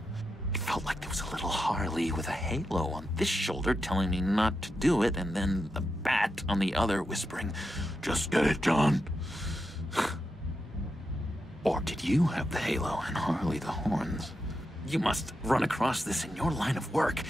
It felt like there was a little Harley with a halo on this shoulder telling me not to do it, and then the bat on the other whispering, Just get it, John. or did you have the halo and Harley the horns? You must run across this in your line of work.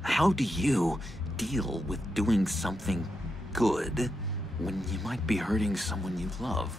How do you deal with doing something good when you might be hurting someone you love?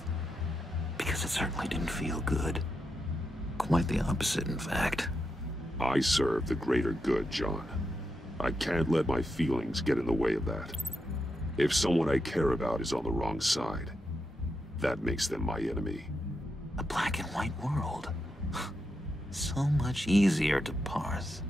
Because it certainly didn't feel good. Quite the opposite, in fact. I serve the greater good, John. I can't let my feelings get in the way of that. If someone I care about is on the wrong side, that makes them my enemy. A black and white world. so much easier to parse.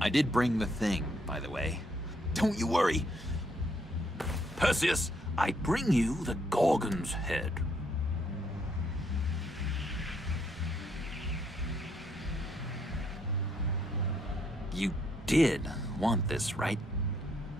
I did bring the thing, by the way. Don't you worry. Perseus, I bring you the Gorgon's head. You did want this, right?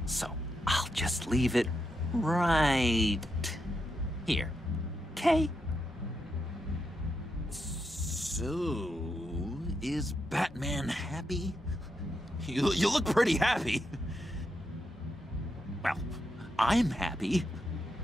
So I'll just leave it right here. Okay? So, is Batman happy? You, you look pretty happy. Well, I'm happy.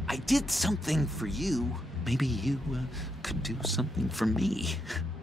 I did something for you. Maybe you uh, could do something for me.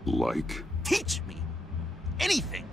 Like? Teach me. Anything.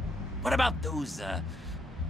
What about those, uh,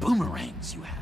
boomerangs you have?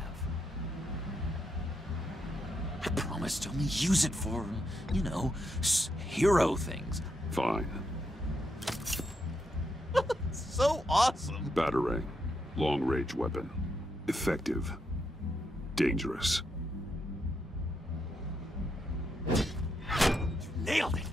I promise to only use it for, you know, hero things. Fine. so awesome. Batarang. Long-range weapon. Effective. Dangerous. Nailed it.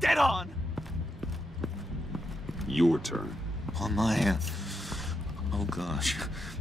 Dead on. Your turn. On my... hand. Oh gosh.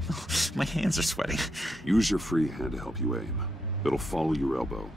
My hands are sweating. Use your free hand to help you aim. It'll follow your elbow.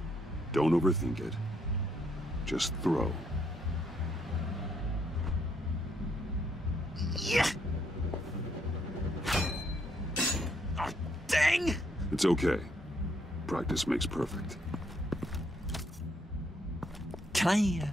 Don't overthink it. Just throw. Yeah. Dang! It's okay. Practice makes perfect. Can I, uh,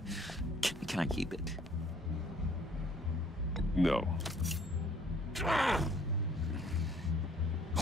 can, can I keep it? No. I'm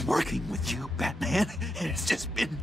working with you, Batman, And it's just been...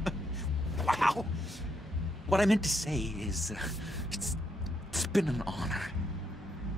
Wow. What I meant to say is, uh, it's, it's been an honor.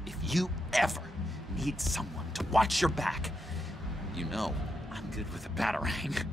If you ever need someone to watch your back, you know With a batarang.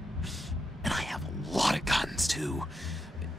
And I have a lot of guns, too,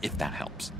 if that helps.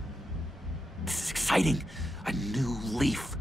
This is exciting. A new leaf.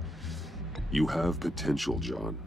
You have potential, John.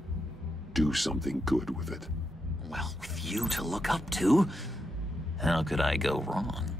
Do something good with it. Well, with you to look up to, how could I go wrong?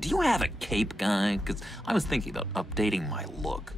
Do you have a cape, guy? Because I was thinking about updating my look.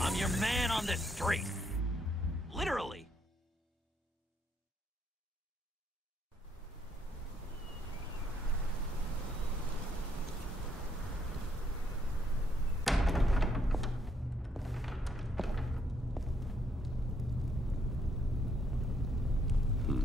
I'm your man on the street. Literally. Hmm.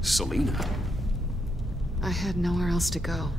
Selina. I had nowhere else to go.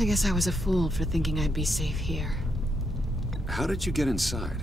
I guess I was a fool for thinking I'd be safe here. How did you get inside?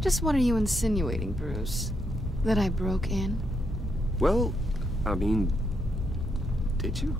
Just what are you insinuating, Bruce? That I broke in? Well, I mean, did you?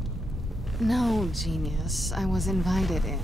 No, genius. I was invited in.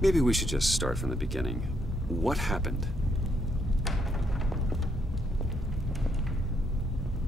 Maybe we should just start from the beginning. What happened?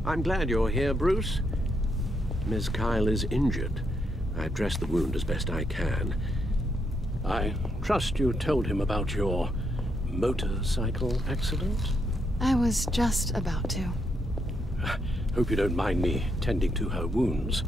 I'm glad you're here, Bruce. Ms. Kyle is injured. I dressed the wound as best I can. I trust you told him about your motorcycle accident? I was just about to. Hope you don't mind me tending to her wounds.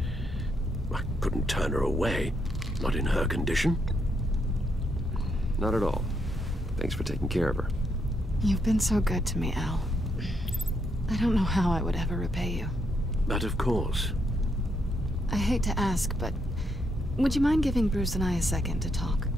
I couldn't turn her away. Not in her condition. Not at all. Thanks for taking care of her. You've been so good to me, Al. I don't know how I would ever repay you. But of course. I hate to ask, but would you mind giving Bruce and I a second to talk?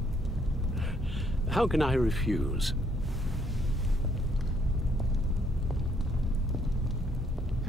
How can I refuse?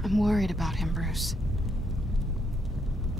I'm worried about him, Bruce.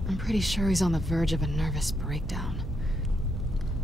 I'm pretty sure he's on the verge of a nervous breakdown.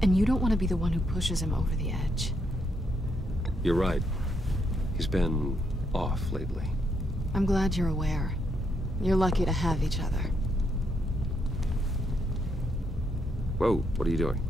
And you don't want to be the one who pushes him over the edge. You're right. He's been off lately. I'm glad you're aware. You're lucky to have each other. Whoa, what are you doing?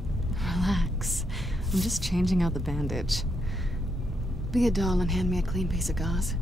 Relax. I'm just changing out the bandage. Be a doll and hand me a clean piece of gauze.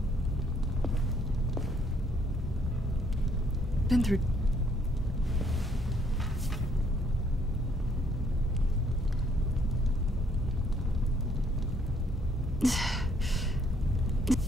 Been through...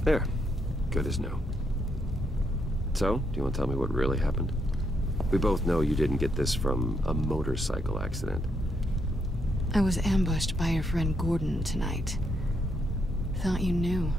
There. Good as new. So, do you want to tell me what really happened? We both know you didn't get this from a motorcycle accident. I was ambushed by your friend Gordon tonight. Thought you knew.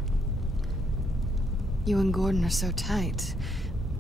You and Gordon are so tight.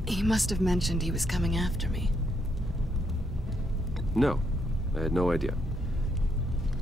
He must have mentioned he was coming after me. No, I had no idea.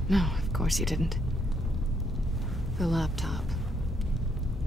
No, of course you didn't. The laptop.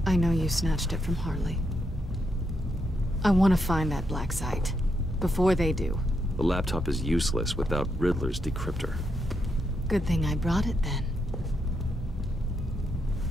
I know you snatched it from Harley. I want to find that black site. Before they do. The laptop is useless without Riddler's decryptor. Good thing I brought it then.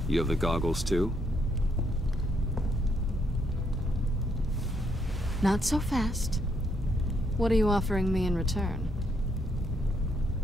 You have the goggles too? Not so fast. What are you offering me in return?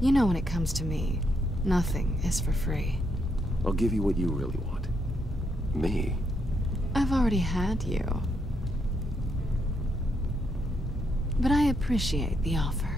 You know when it comes to me, nothing is for free. I'll give you what you really want. Me? I've already had you. But I appreciate the offer.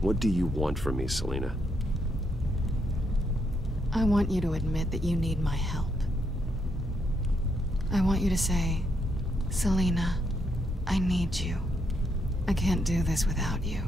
What do you want from me, Selina? I want you to admit that you need my help. I want you to say, Selina, I need you. I can't do this without you.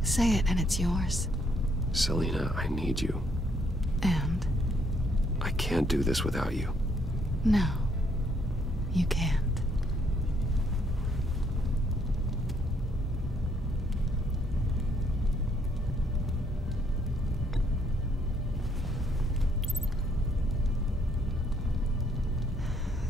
Say it and it's yours. Selina, I need you. And? I can't do this without you. No, you can't.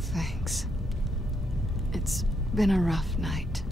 Thanks. It's been a rough night.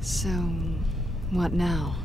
So, what now?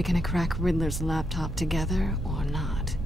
We gonna crack Riddler's laptop together or not?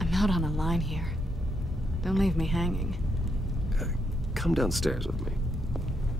I'm out on a line here. Don't leave me hanging. Uh, come downstairs with me.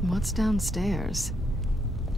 What's downstairs?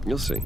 You'll see.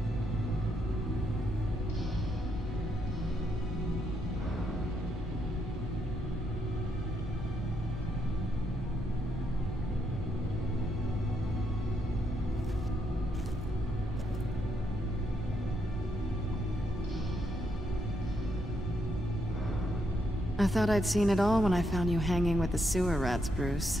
I thought I'd seen it all when I found you hanging with the sewer rats, Bruce.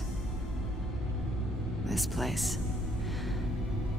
This place.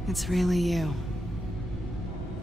It's really you.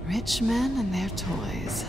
Rich men and their toys.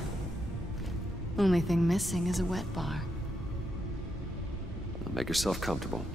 Only thing missing is a wet bar. Make yourself comfortable.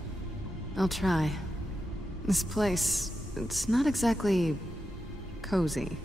I'll try. This place, it's not exactly cozy.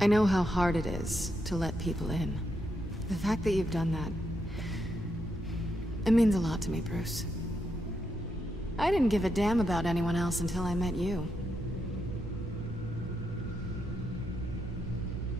I know how hard it is to let people in. The fact that you've done that, it means a lot to me, Bruce. I didn't give a damn about anyone else until I met you.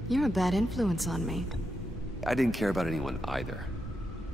You're a bad influence on me. I didn't care about anyone either.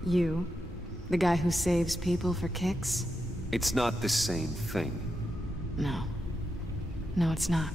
You? The guy who saves people for kicks? It's not the same thing. No. No, it's not.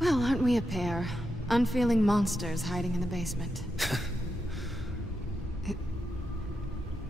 Well, aren't we a pair? Unfeeling monsters hiding in the basement. It-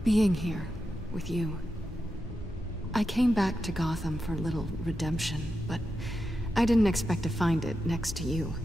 Being here with you. I came back to Gotham for a little redemption, but I didn't expect to find it next to you.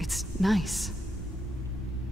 It's nice.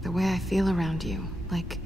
The way I feel around you, like...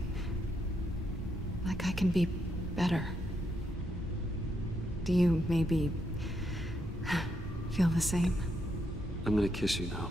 like I can be better. Do you maybe... feel the same? I'm gonna kiss you now.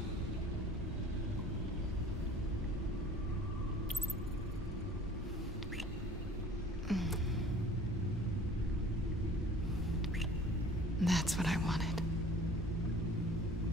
That's what I wanted.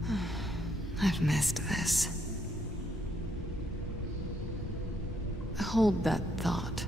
I've missed this. Hold that thought.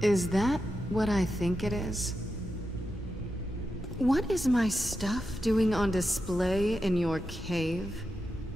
Is that what I think it is? What is my stuff doing on display in your cave?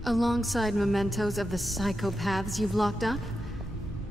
Alongside mementos of the psychopaths you've locked up?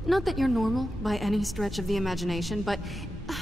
Not that you're normal by any stretch of the imagination, but...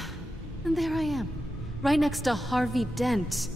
And there I am. Right next to Harvey Dent.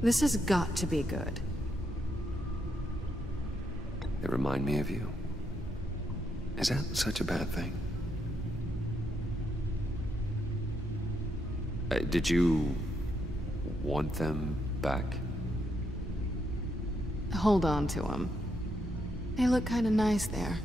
This has got to be good. They remind me of you. Is that such a bad thing? Uh, did you want them back? Hold on to them. They look kinda nice there.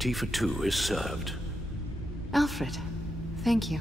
Tea for two is served. Alfred, thank you.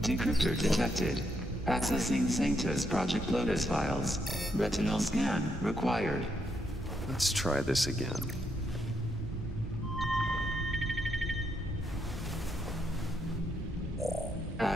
Decryptor detected. Accessing Sanctus Project Lotus files. Retinal scan required. Let's try this again.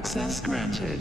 Access granted.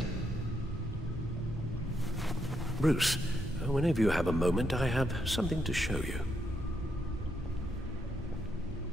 Bruce, whenever you have a moment, I have something to show you.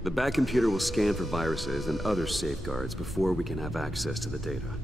The Batcomputer will scan for viruses and other safeguards before we can have access to the data.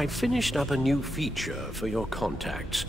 I finished up a new feature for your contacts.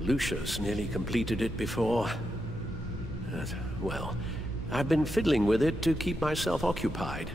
Lucius nearly completed it before. Uh, well, I've been fiddling with it to keep myself occupied.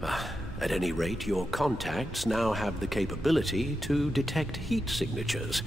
Uh, at any rate, your contacts now have the capability to detect heat signatures.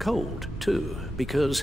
Cold, too, because,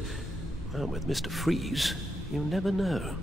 well, with Mr. Freeze, you never know.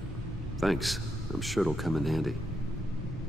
Thanks. I'm sure it'll come in handy.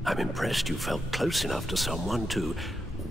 I'm impressed you felt close enough to someone to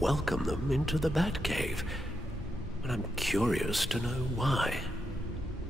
welcome them into the Batcave. But I'm curious to know why.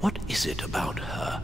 What is it about her?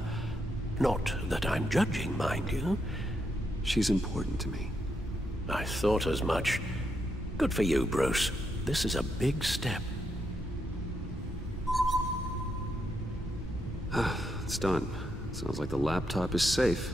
Not that I'm judging, mind you. She's important to me. I thought as much. Good for you, Bruce. This is a big step. it's done. Sounds like the laptop is safe.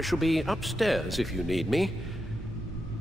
I shall be upstairs if you need me.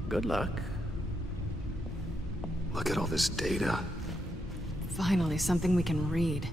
Good luck. Look at all this data. Finally, something we can read.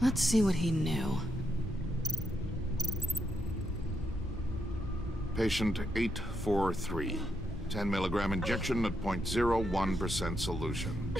Let's see what he knew. Patient 843. 10 milligram injection at 0.01% solution.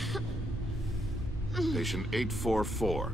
Patient 844.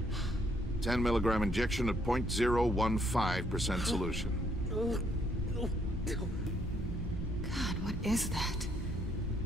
10 milligram injection at 0.015% solution. Oh. God, what is that?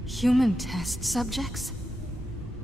Human test subjects?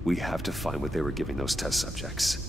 We have to find what they were giving those test subjects.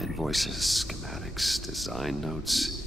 Invoices, schematics, design notes.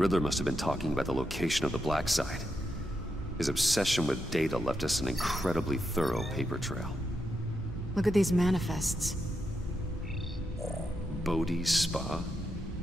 Riddler must have been talking about the location of the Black Site. His obsession with data left us an incredibly thorough paper trail. Look at these manifests. Bodhi's Spa?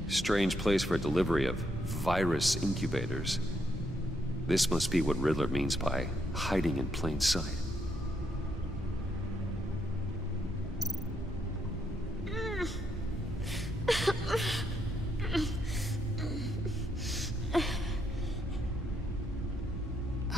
Strange place for a delivery of virus incubators. This must be what Riddler means by hiding in plain sight.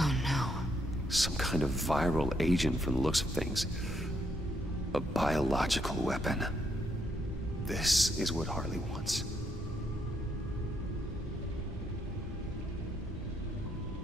Oh no. Some kind of viral agent from the looks of things. A biological weapon. This is what Harley wants.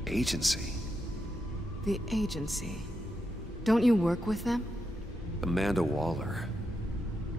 Agency. The agency. Don't you work with them? Amanda Waller.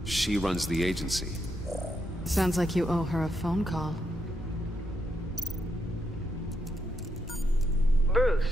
She runs the agency. Sounds like you owe her a phone call. Bruce,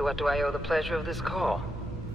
to what do I owe the pleasure of this call?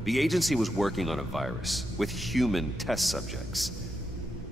The agency was working on a virus with human test subjects.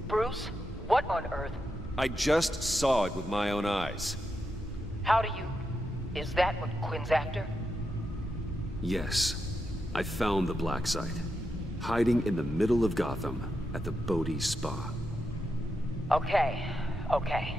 Bruce, what on earth? I just saw it with my own eyes. How do you... Is that what Quinn's after? Yes, I found the black site. Hiding in the middle of Gotham at the Bodhi Spa. Okay, okay.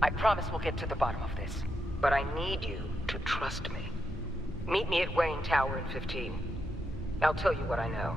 I promise we'll get to the bottom of this. But I need you to trust me. Meet me at Wayne Tower in 15. I'll tell you what I know.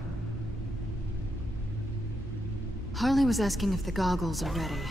Harley was asking if the goggles are ready.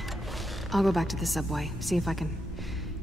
I'll go back to the subway, see if I can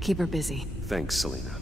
keep her busy. Thanks, Selina.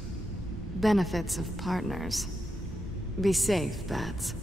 Benefits of partners. Be safe, Bats.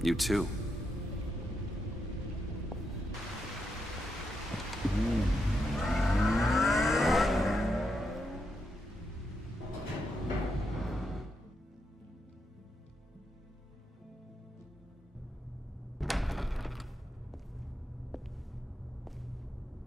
You too. Mm.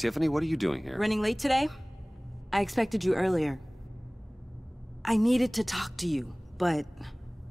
Tiffany, what are you doing here? Running late today? I expected you earlier. I needed to talk to you, but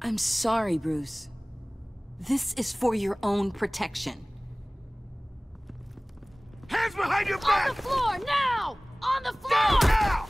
I'm sorry, Bruce. This is for your own protection. Hands behind your back! On the floor, now! On the floor! Down now!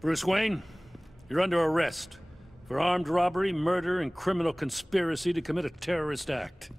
Bruce Wayne, you're under arrest for armed robbery, murder, and criminal conspiracy to commit a terrorist act.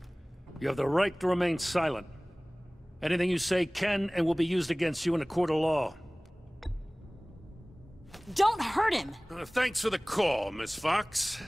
You have the right to remain silent. Anything you say can and will be used against you in a court of law. Don't hurt him! Uh, thanks for the call, Miss Fox.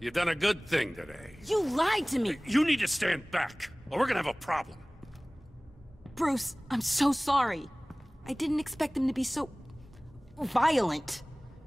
You've done a good thing today. You lied to me! You need to stand back, or we're gonna have a problem. Bruce, I'm so sorry. I didn't expect them to be so... violent.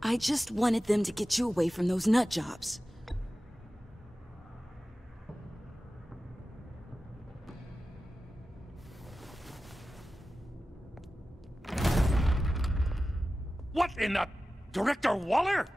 I just wanted them to get you away from those nut jobs. What in the... Director Waller?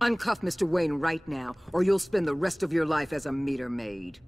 Uncuff Mr. Wayne right now, or you'll spend the rest of your life as a meter maid.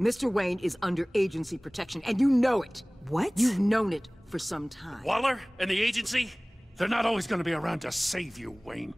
Mr. Wayne is under agency protection, and you know it. What? You've known it for some time. Waller and the agency? They're not always gonna be around to save you, Wayne.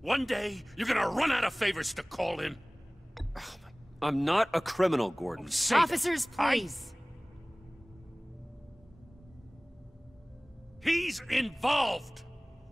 One day, you're gonna run out of favors to call in. Oh, I'm not a criminal, Gordon. Oh, save it. Officers, please. He's involved.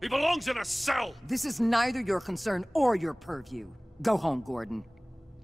He belongs in a cell. This is neither your concern or your purview. Go home, Gordon.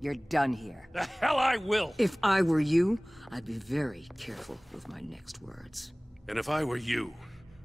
You're done here. The hell I will. If I were you, I'd be very careful with my next words. And if I were you,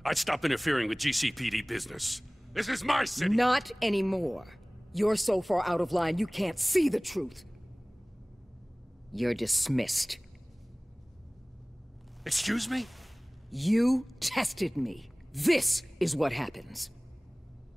I'd stop interfering with GCPD business. This is my city. Not anymore. You're so far out of line, you can't see the truth. You're dismissed. Excuse me? You tested me. This is what happens.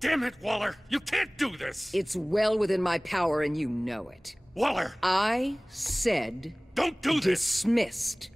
Damn it, Waller! You can't do this! It's well within my power and you know it. Waller! I said... Don't do this! Dismissed.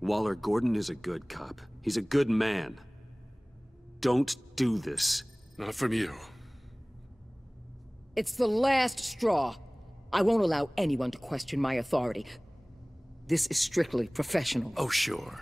Waller, Gordon is a good cop. He's a good man. Don't do this. Not from you. It's the last straw. I won't allow anyone to question my authority. This is strictly professional. Oh, sure.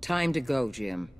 Time to go, Jim.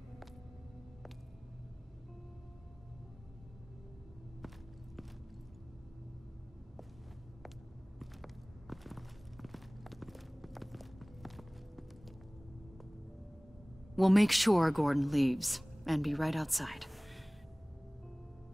We'll make sure Gordon leaves, and be right outside.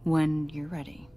When you're ready.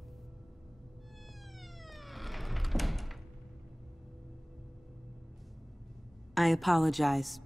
I apologize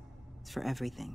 for everything.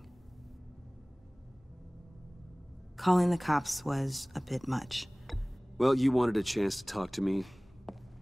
Calling the cops was a bit much. Well, you wanted a chance to talk to me,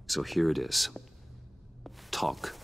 so here it is. Talk.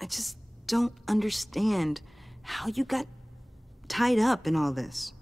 I just don't understand how you got tied up in all this.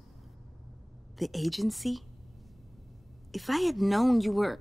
The agency? If I had known you were...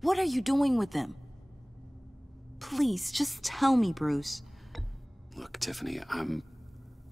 What are you doing with them? Please, just tell me, Bruce. Look, Tiffany, I'm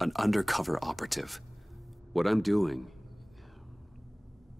an undercover operative. What I'm doing,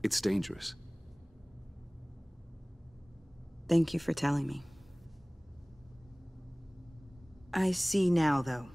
it's dangerous. Thank you for telling me. I see now, though.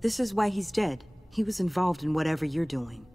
This is why he's dead. He was involved in whatever you're doing.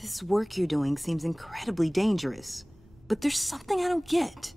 This work you're doing seems incredibly dangerous. But there's something I don't get.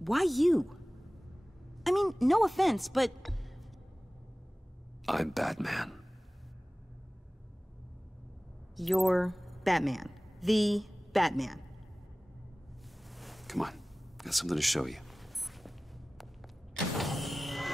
Why you? I mean, no offense, but... I'm Batman. You're Batman. The Batman. Come on, got something to show you.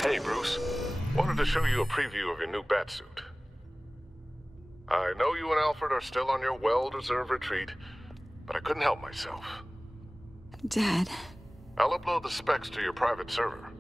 Hey, Bruce. Wanted to show you a preview of your new batsuit. I know you and Alfred are still on your well-deserved retreat, but I couldn't help myself. Dad. I'll upload the specs to your private server.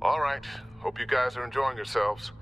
All right. Hope you guys are enjoying yourselves.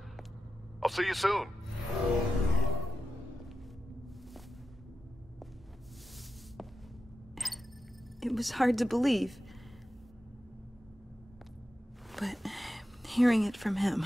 I'll see you soon. It was hard to believe. But hearing it from him...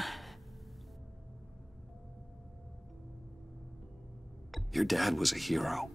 Your dad was a hero.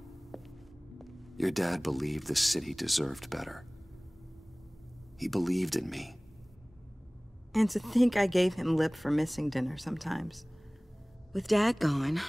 Your dad believed the city deserved better. He believed in me. And to think I gave him lip for missing dinner sometimes. With Dad gone...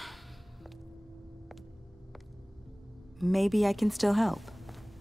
Maybe I can still help.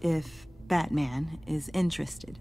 If Batman is interested.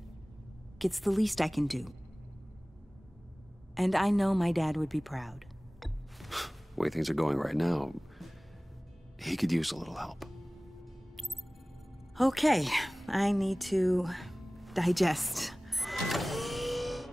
It's the least I can do. And I know my dad would be proud. The way things are going right now, he could use a little help. Okay, I need to digest.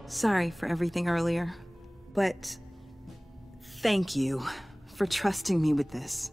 Sorry for everything earlier, but thank you for trusting me with this.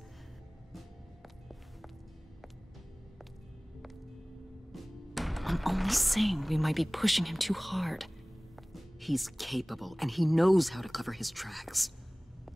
I'm only saying we might be pushing him too hard. He's capable, and he knows how to cover his tracks.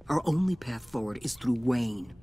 Our only path forward is through Wayne.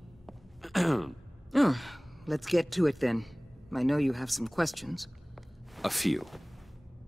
oh, let's get to it then. I know you have some questions. A few.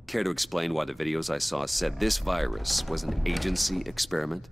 Care to explain why the videos I saw said this virus was an agency experiment?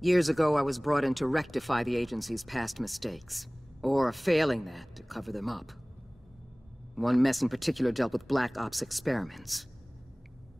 Years ago, I was brought in to rectify the agency's past mistakes. Or, failing that, to cover them up. One mess in particular dealt with Black Ops experiments.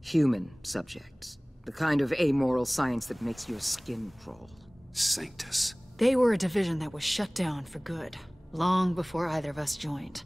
Human subjects. The kind of amoral science that makes your skin crawl. Sanctus. They were a division that was shut down for good, long before either of us joined.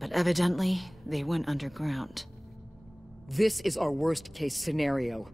But evidently, they went underground. This is our worst case scenario.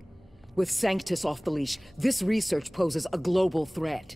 With Sanctus off the leash, this research poses a global threat.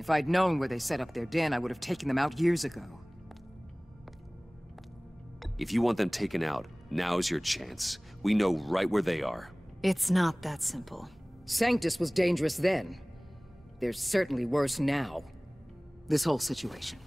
If I'd known where they set up their den, I would have taken them out years ago. If you want them taken out, now's your chance. We know right where they are. It's not that simple. Sanctus was dangerous then. They're certainly worse now. This whole situation.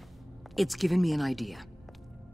It's given me an idea.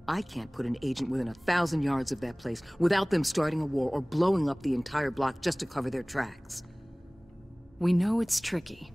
I can't put an agent within a thousand yards of that place without them starting a war or blowing up the entire block just to cover their tracks. We know it's tricky,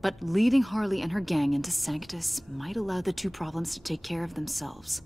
but leading Harley and her gang into Sanctus might allow the two problems to take care of themselves.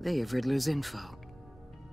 They have Riddler's info.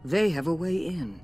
They have a way in.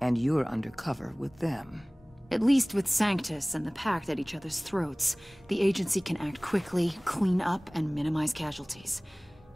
And you're undercover with them. At least with Sanctus and the Pact at each other's throats, the agency can act quickly, clean up, and minimize casualties.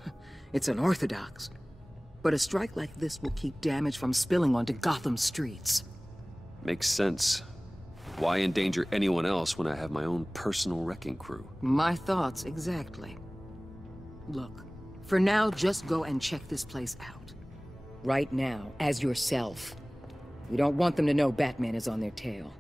It's unorthodox. But a strike like this will keep damage from spilling onto Gotham streets. Makes sense. Why endanger anyone else when I have my own personal wrecking crew? My thoughts, exactly. Look, for now, just go and check this place out. Right now, as yourself. We don't want them to know Batman is on their tail.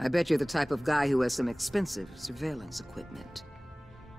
I bet you're the type of guy who has some expensive surveillance equipment.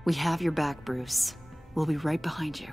We have your back, Bruce. We'll be right behind you.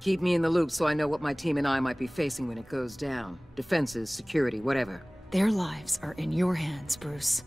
Keep me in the loop so I know what my team and I might be facing when it goes down. Defenses, security, whatever. Their lives are in your hands, Bruce.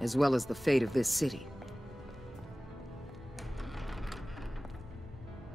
As well as the fate of this city.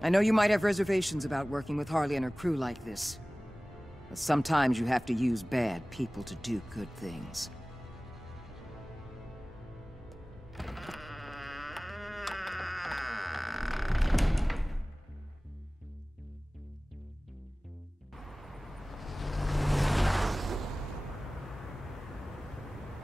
I know you might have reservations about working with Harley and her crew like this. But sometimes you have to use bad people to do good things.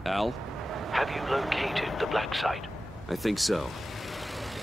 Al? Have you located the black site? I think so.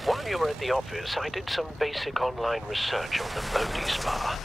While you were at the office, I did some basic online research on the Bodhi Spa.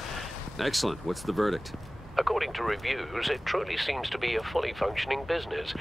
Excellent. What's the verdict? According to reviews, it truly seems to be a fully functioning business,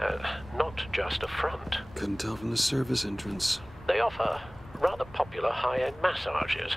uh, not just a front. Couldn't tell from the service entrance. They offer rather popular high-end massages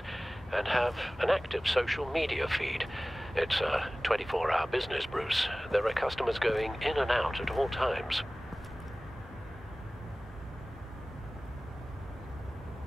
and have an active social media feed. It's a 24-hour business, Bruce. There are customers going in and out at all times.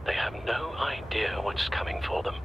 They have no idea what's coming for them.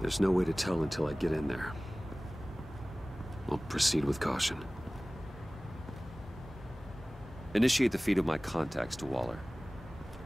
There's no way to tell until I get in there. I'll proceed with caution. Initiate the feed of my contacts to Waller.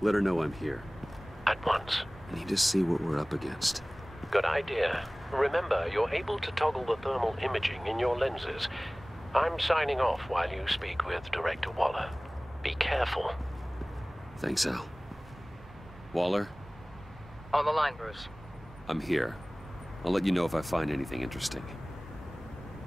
Let her know I'm here. At once. I need to see what we're up against. Good idea. Remember, you're able to toggle the thermal imaging in your lenses. I'm signing off while you speak with Director Waller. Be careful. Thanks, Al. Waller, On the line, Bruce. I'm here. I'll let you know if I find anything interesting.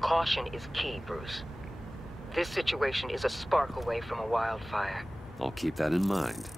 Caution is key, Bruce. This situation is a spark away from a wildfire. I'll keep that in mind.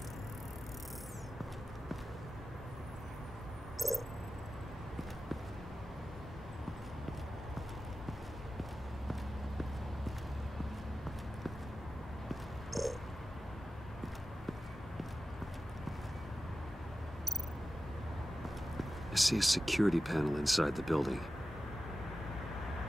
See a security panel inside the building.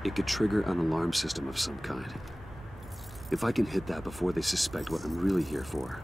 It could trigger an alarm system of some kind. If I can hit that before they suspect what I'm really here for,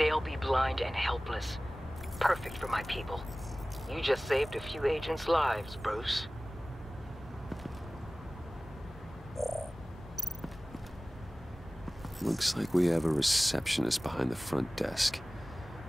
They'll be blind and helpless. Perfect for my people. You just saved a few agents' lives, Bruce. looks like we have a receptionist behind the front desk.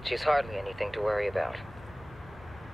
She's hardly anything to worry about.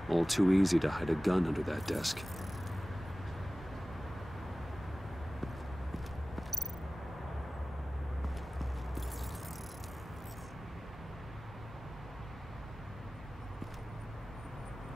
All too easy to hide a gun under that desk.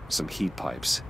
Some heat pipes.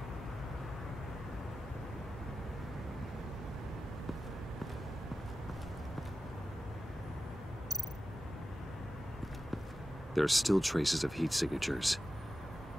There are still traces of heat signatures.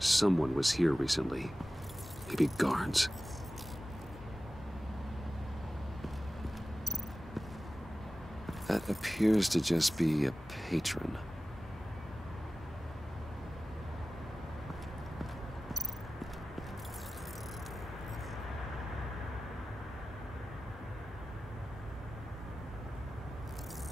Someone was here recently. Maybe Garns. That appears to just be a patron.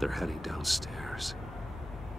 They're heading downstairs.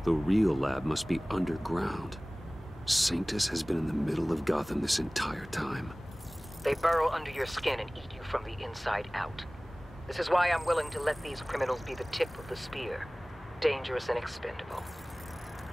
The real lab must be underground. Sanctus has been in the middle of Gotham this entire time. They burrow under your skin and eat you from the inside out. This is why I'm willing to let these criminals be the tip of the spear. Dangerous and expendable.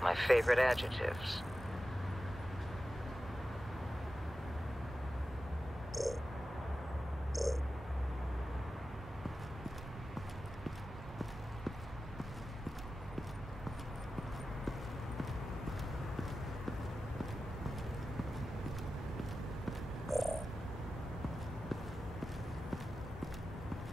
My favorite adjectives.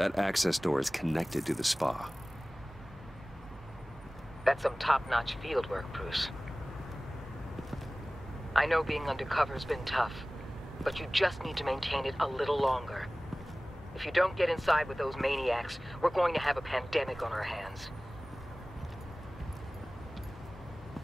That access door is connected to the spa. That's some top-notch field work, Bruce. I know being undercover's been tough, but you just need to maintain it a little longer. If you don't get inside with those maniacs, we're going to have a pandemic on our hands.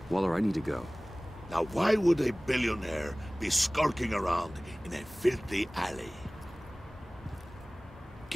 Waller, I need to go. Now why would a billionaire be skulking around in a filthy alley?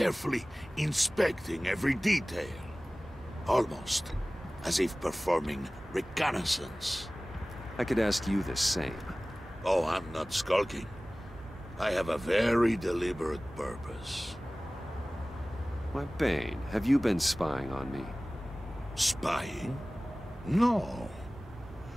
Carefully inspecting every detail. Almost as if performing reconnaissance. I could ask you the same. Oh, I'm not skulking. I have a very deliberate purpose. Why, Bane, have you been spying on me? Spying? No.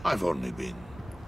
I've only been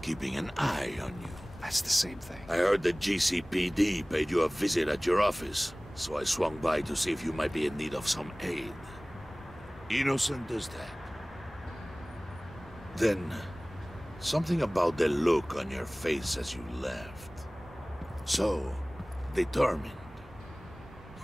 keeping an eye on you. That's the same thing. I heard the GCPD paid you a visit at your office, so I swung by to see if you might be in need of some aid. Innocent as that. Then, something about the look on your face as you left. So, determined.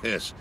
Yes,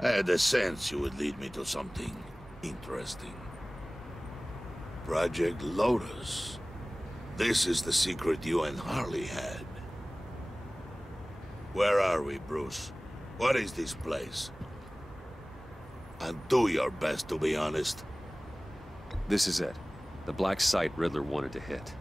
I had a sense you would lead me to something interesting. Project Lotus. This is the secret you and Harley had. Where are we, Bruce? What is this place? And do your best to be honest. This is it. The black site Riddler wanted to hit.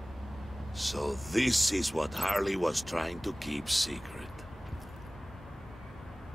So this is what Harley was trying to keep secret.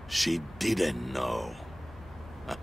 She didn't know.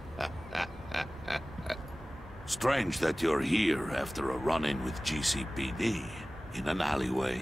Strange that you're here after a run-in with GCPD, in an alleyway,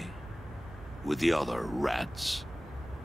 with the other rats.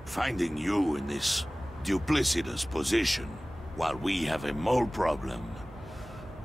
Finding you in this duplicitous position, while we have a mole problem,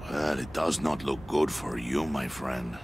well, it does not look good for you, my friend.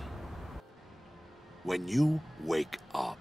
When you wake up,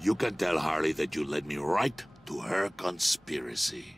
you can tell Harley that you led me right to her conspiracy.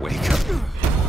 Wake up.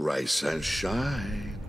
Rise and shine.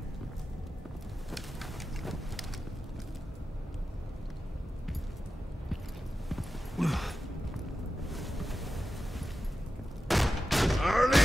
Harley!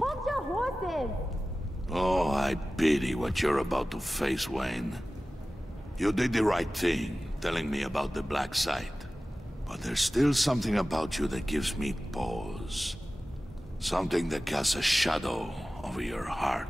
Hold your horses! Oh, I pity what you're about to face, Wayne. You did the right thing, telling me about the black site. But there's still something about you that gives me pause. Something that casts a shadow over your heart.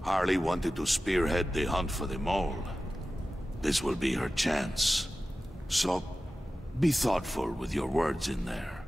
Harley wanted to spearhead the hunt for the mole. This will be her chance. So, be thoughtful with your words in there.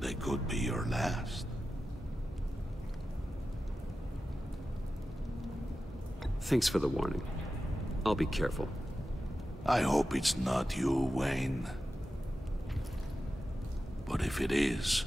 They could be your last. Thanks for the warning. I'll be careful. I hope it's not you, Wayne. But if it is,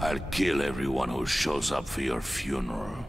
I'll kill everyone who shows up for your funeral.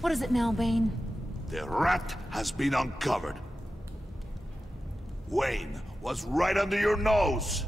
What is it now, Bane? The rat has been uncovered. Wayne was right under your nose.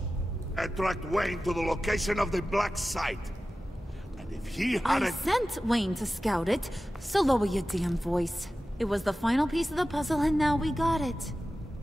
I tracked Wayne to the location of the black site. And if he had I a... sent Wayne to scout it, so lower your damn voice. It was the final piece of the puzzle, and now we got it.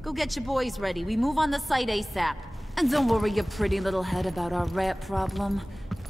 Go get your boys ready. We move on the site ASAP. And don't worry your pretty little head about our rat problem.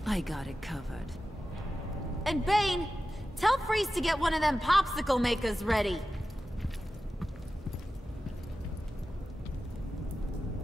I got it covered. And Bane, tell Freeze to get one of them popsicle makers ready.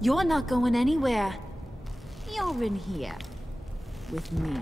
You're not going anywhere. You're in here. With me.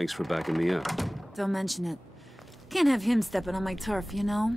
Thanks for backing me up. Don't mention it. Can't have him stepping on my turf, you know?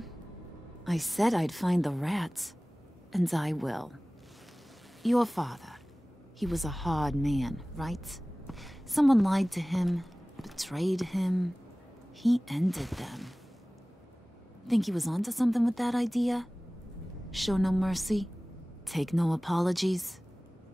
I said I'd find the rats. And I will. Your father. He was a hard man, right? Someone lied to him, betrayed him. He ended them. Think he was onto something with that idea? Show no mercy? Take no apologies?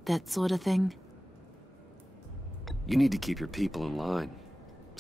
That sort of thing? You need to keep your people in line.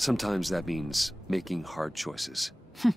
Sometimes that means making hard choices.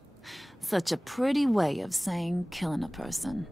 Such a pretty way of saying killing a person.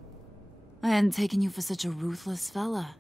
I hadn't taken you for such a ruthless fella.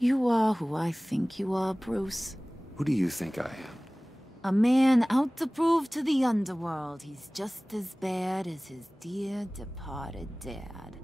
You are who I think you are, Bruce. Who do you think I am? A man out to prove to the underworld he's just as bad as his dear departed dad.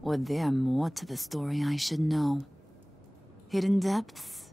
Or there more to the story I should know? Hidden depths?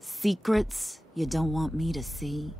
Secrets you don't want me to see?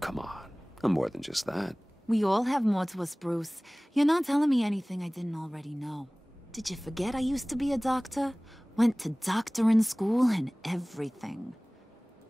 Come on. I'm more than just that. We all have more to us, Bruce. You're not telling me anything I didn't already know. Did you forget I used to be a doctor? Went to doctoring school and everything.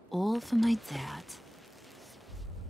All for my dad.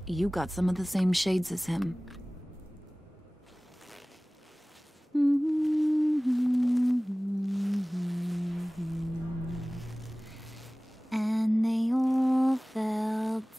You got some of the same shades as him. And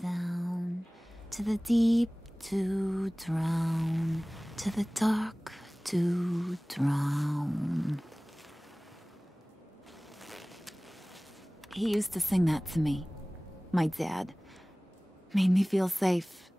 down to the deep to drown, to the dark to drown. He used to sing that to me. My dad. Made me feel safe.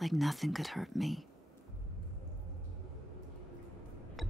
Like nothing could hurt me.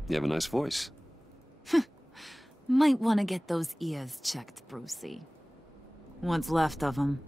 You have a nice voice. Might want to get those ears checked, Brucey. What's left of them.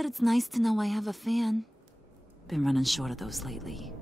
But it's nice to know I have a fan. Been running short of those lately.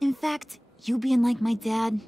In fact, you being like my dad,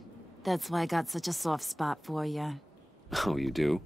that's why I got such a soft spot for you. Oh, you do?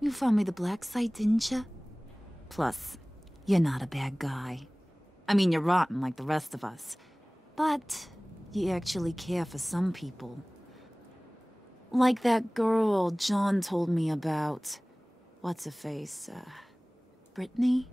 You found me the black site, didn't you? Plus, you're not a bad guy. I mean, you're rotten like the rest of us. But you actually care for some people. Like that girl John told me about. What's her face? Uh, Brittany?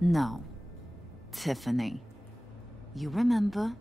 No. Tiffany. You remember?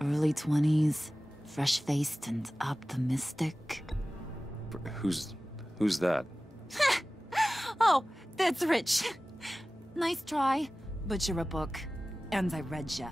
Early 20s, fresh faced and optimistic. Who's... who's that? Oh, that's Rich. nice try, but you're a book. And I read ya.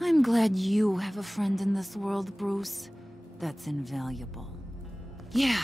I'm glad you have a friend in this world, Bruce. That's invaluable. Yeah,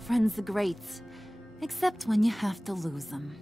friends are great. Except when you have to lose them.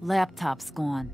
Laptop's gone.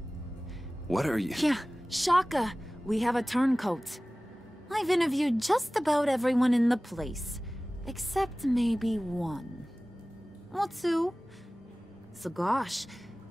What are you... Yeah, Shaka. We have a turncoat. I've interviewed just about everyone in the place. Except maybe one. Or two. So gosh,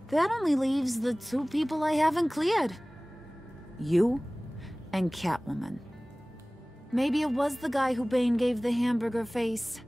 that only leaves the two people I haven't cleared. You and Catwoman. Maybe it was the guy who Bane gave the hamburger face.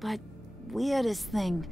But weirdest thing,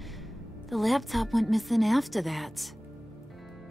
the laptop went missing after that.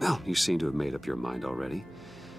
Well, you seem to have made up your mind already.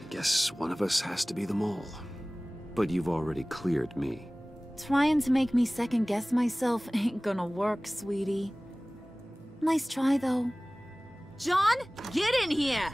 I guess one of us has to be the mole. But you've already cleared me. Trying to make me second guess myself ain't gonna work, sweetie. Nice try, though. John, get in here!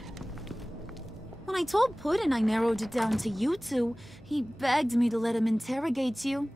When I told Puddin' I narrowed it down to you two, he begged me to let him interrogate you.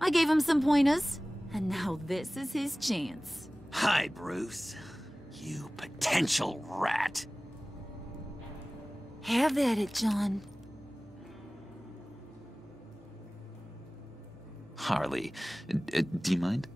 I gave him some pointers, and now this is his chance. Hi, Bruce. You potential rat. Have at it, John. Harley, uh, do you mind?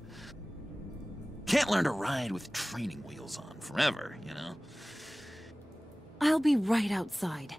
Can't learn to ride with training wheels on forever, you know? I'll be right outside.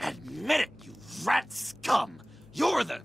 Admit it, you rat scum! You're the...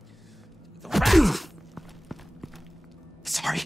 the rat! Sorry,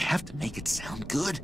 I have to make it sound good.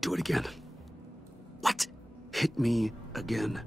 Do it again. What? Hit me again.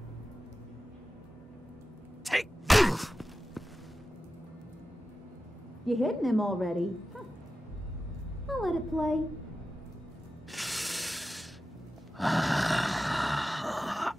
Take You're hitting him already? Huh. I'll let it play. I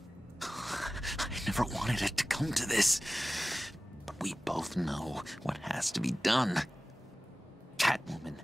never wanted it to come to this. But we both know what has to be done. Catwoman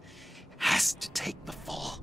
has to take the fall.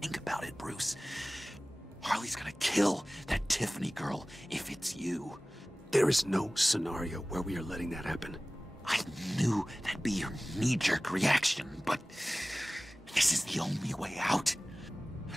Think about it, Bruce. Harley's gonna kill that Tiffany girl if it's you. There is no scenario where we are letting that happen. I knew that'd be your knee-jerk reaction, but this is the only way out.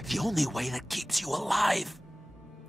The only way that keeps you alive.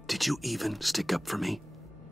Did you even stick up for me?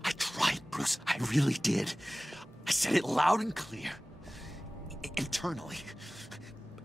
I tried, Bruce. I really did. I said it loud and clear. I internally.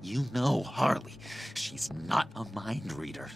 You know Harley. She's not a mind reader.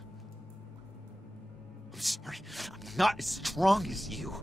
I'm sorry. I'm not as strong as you.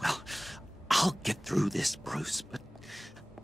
Well, I'll get through this, Bruce, but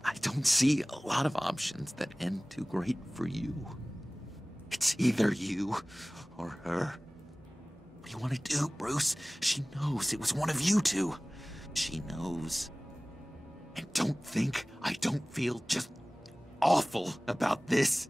I don't see a lot of options that end too great for you. It's either you or her. What do you want to do, Bruce? She knows it was one of you two. She knows. And don't think I don't feel just awful about this.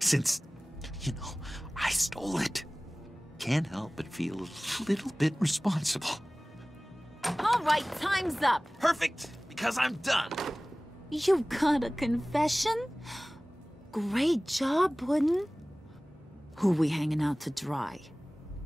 Since, you know, I stole it. Can't help but feel a little bit responsible. All right, time's up. Perfect, because I'm done. You got a confession? Great job, Puddin'. Who we hanging out to dry?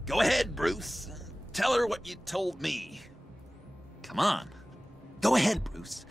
Go ahead, Bruce. Tell her what you told me. Come on. Go ahead, Bruce.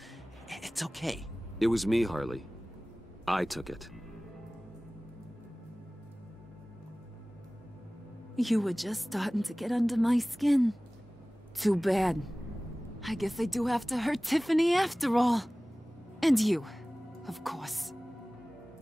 It's okay. It was me, Harley. I took it. You were just starting to get under my skin. Too bad. I guess I do have to hurt Tiffany after all. And you, of course.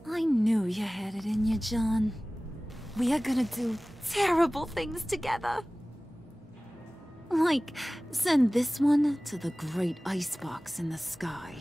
I knew you had it in you, John. We are gonna do terrible things together. Like, send this one to the great icebox in the sky.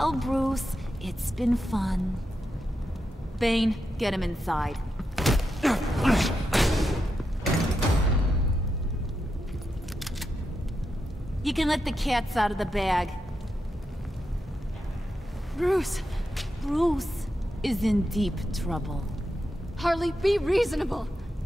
Well, Bruce, it's been fun. Bane, get him inside. You can let the cats out of the bag. Bruce! Bruce is in deep trouble. Harley, be reasonable!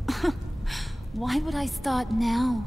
Why would I start now?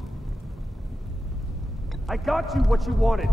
I got you what you wanted.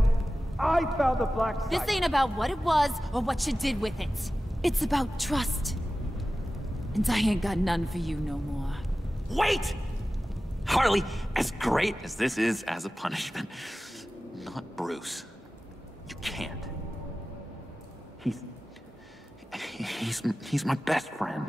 I found the black site. This ain't about what it was or what you did with it. It's about trust. And I ain't got none for you no more. Wait! Harley, as great as this is as a punishment, not Bruce. You can't. He's... He's... he's my best friend.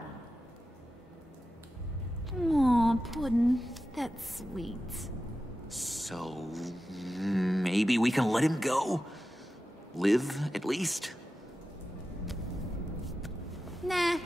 Aw, Puddin', that's sweet. So... maybe we can let him go? Live, at least? Nah.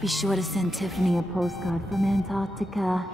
Be sure to send Tiffany a postcard from Antarctica.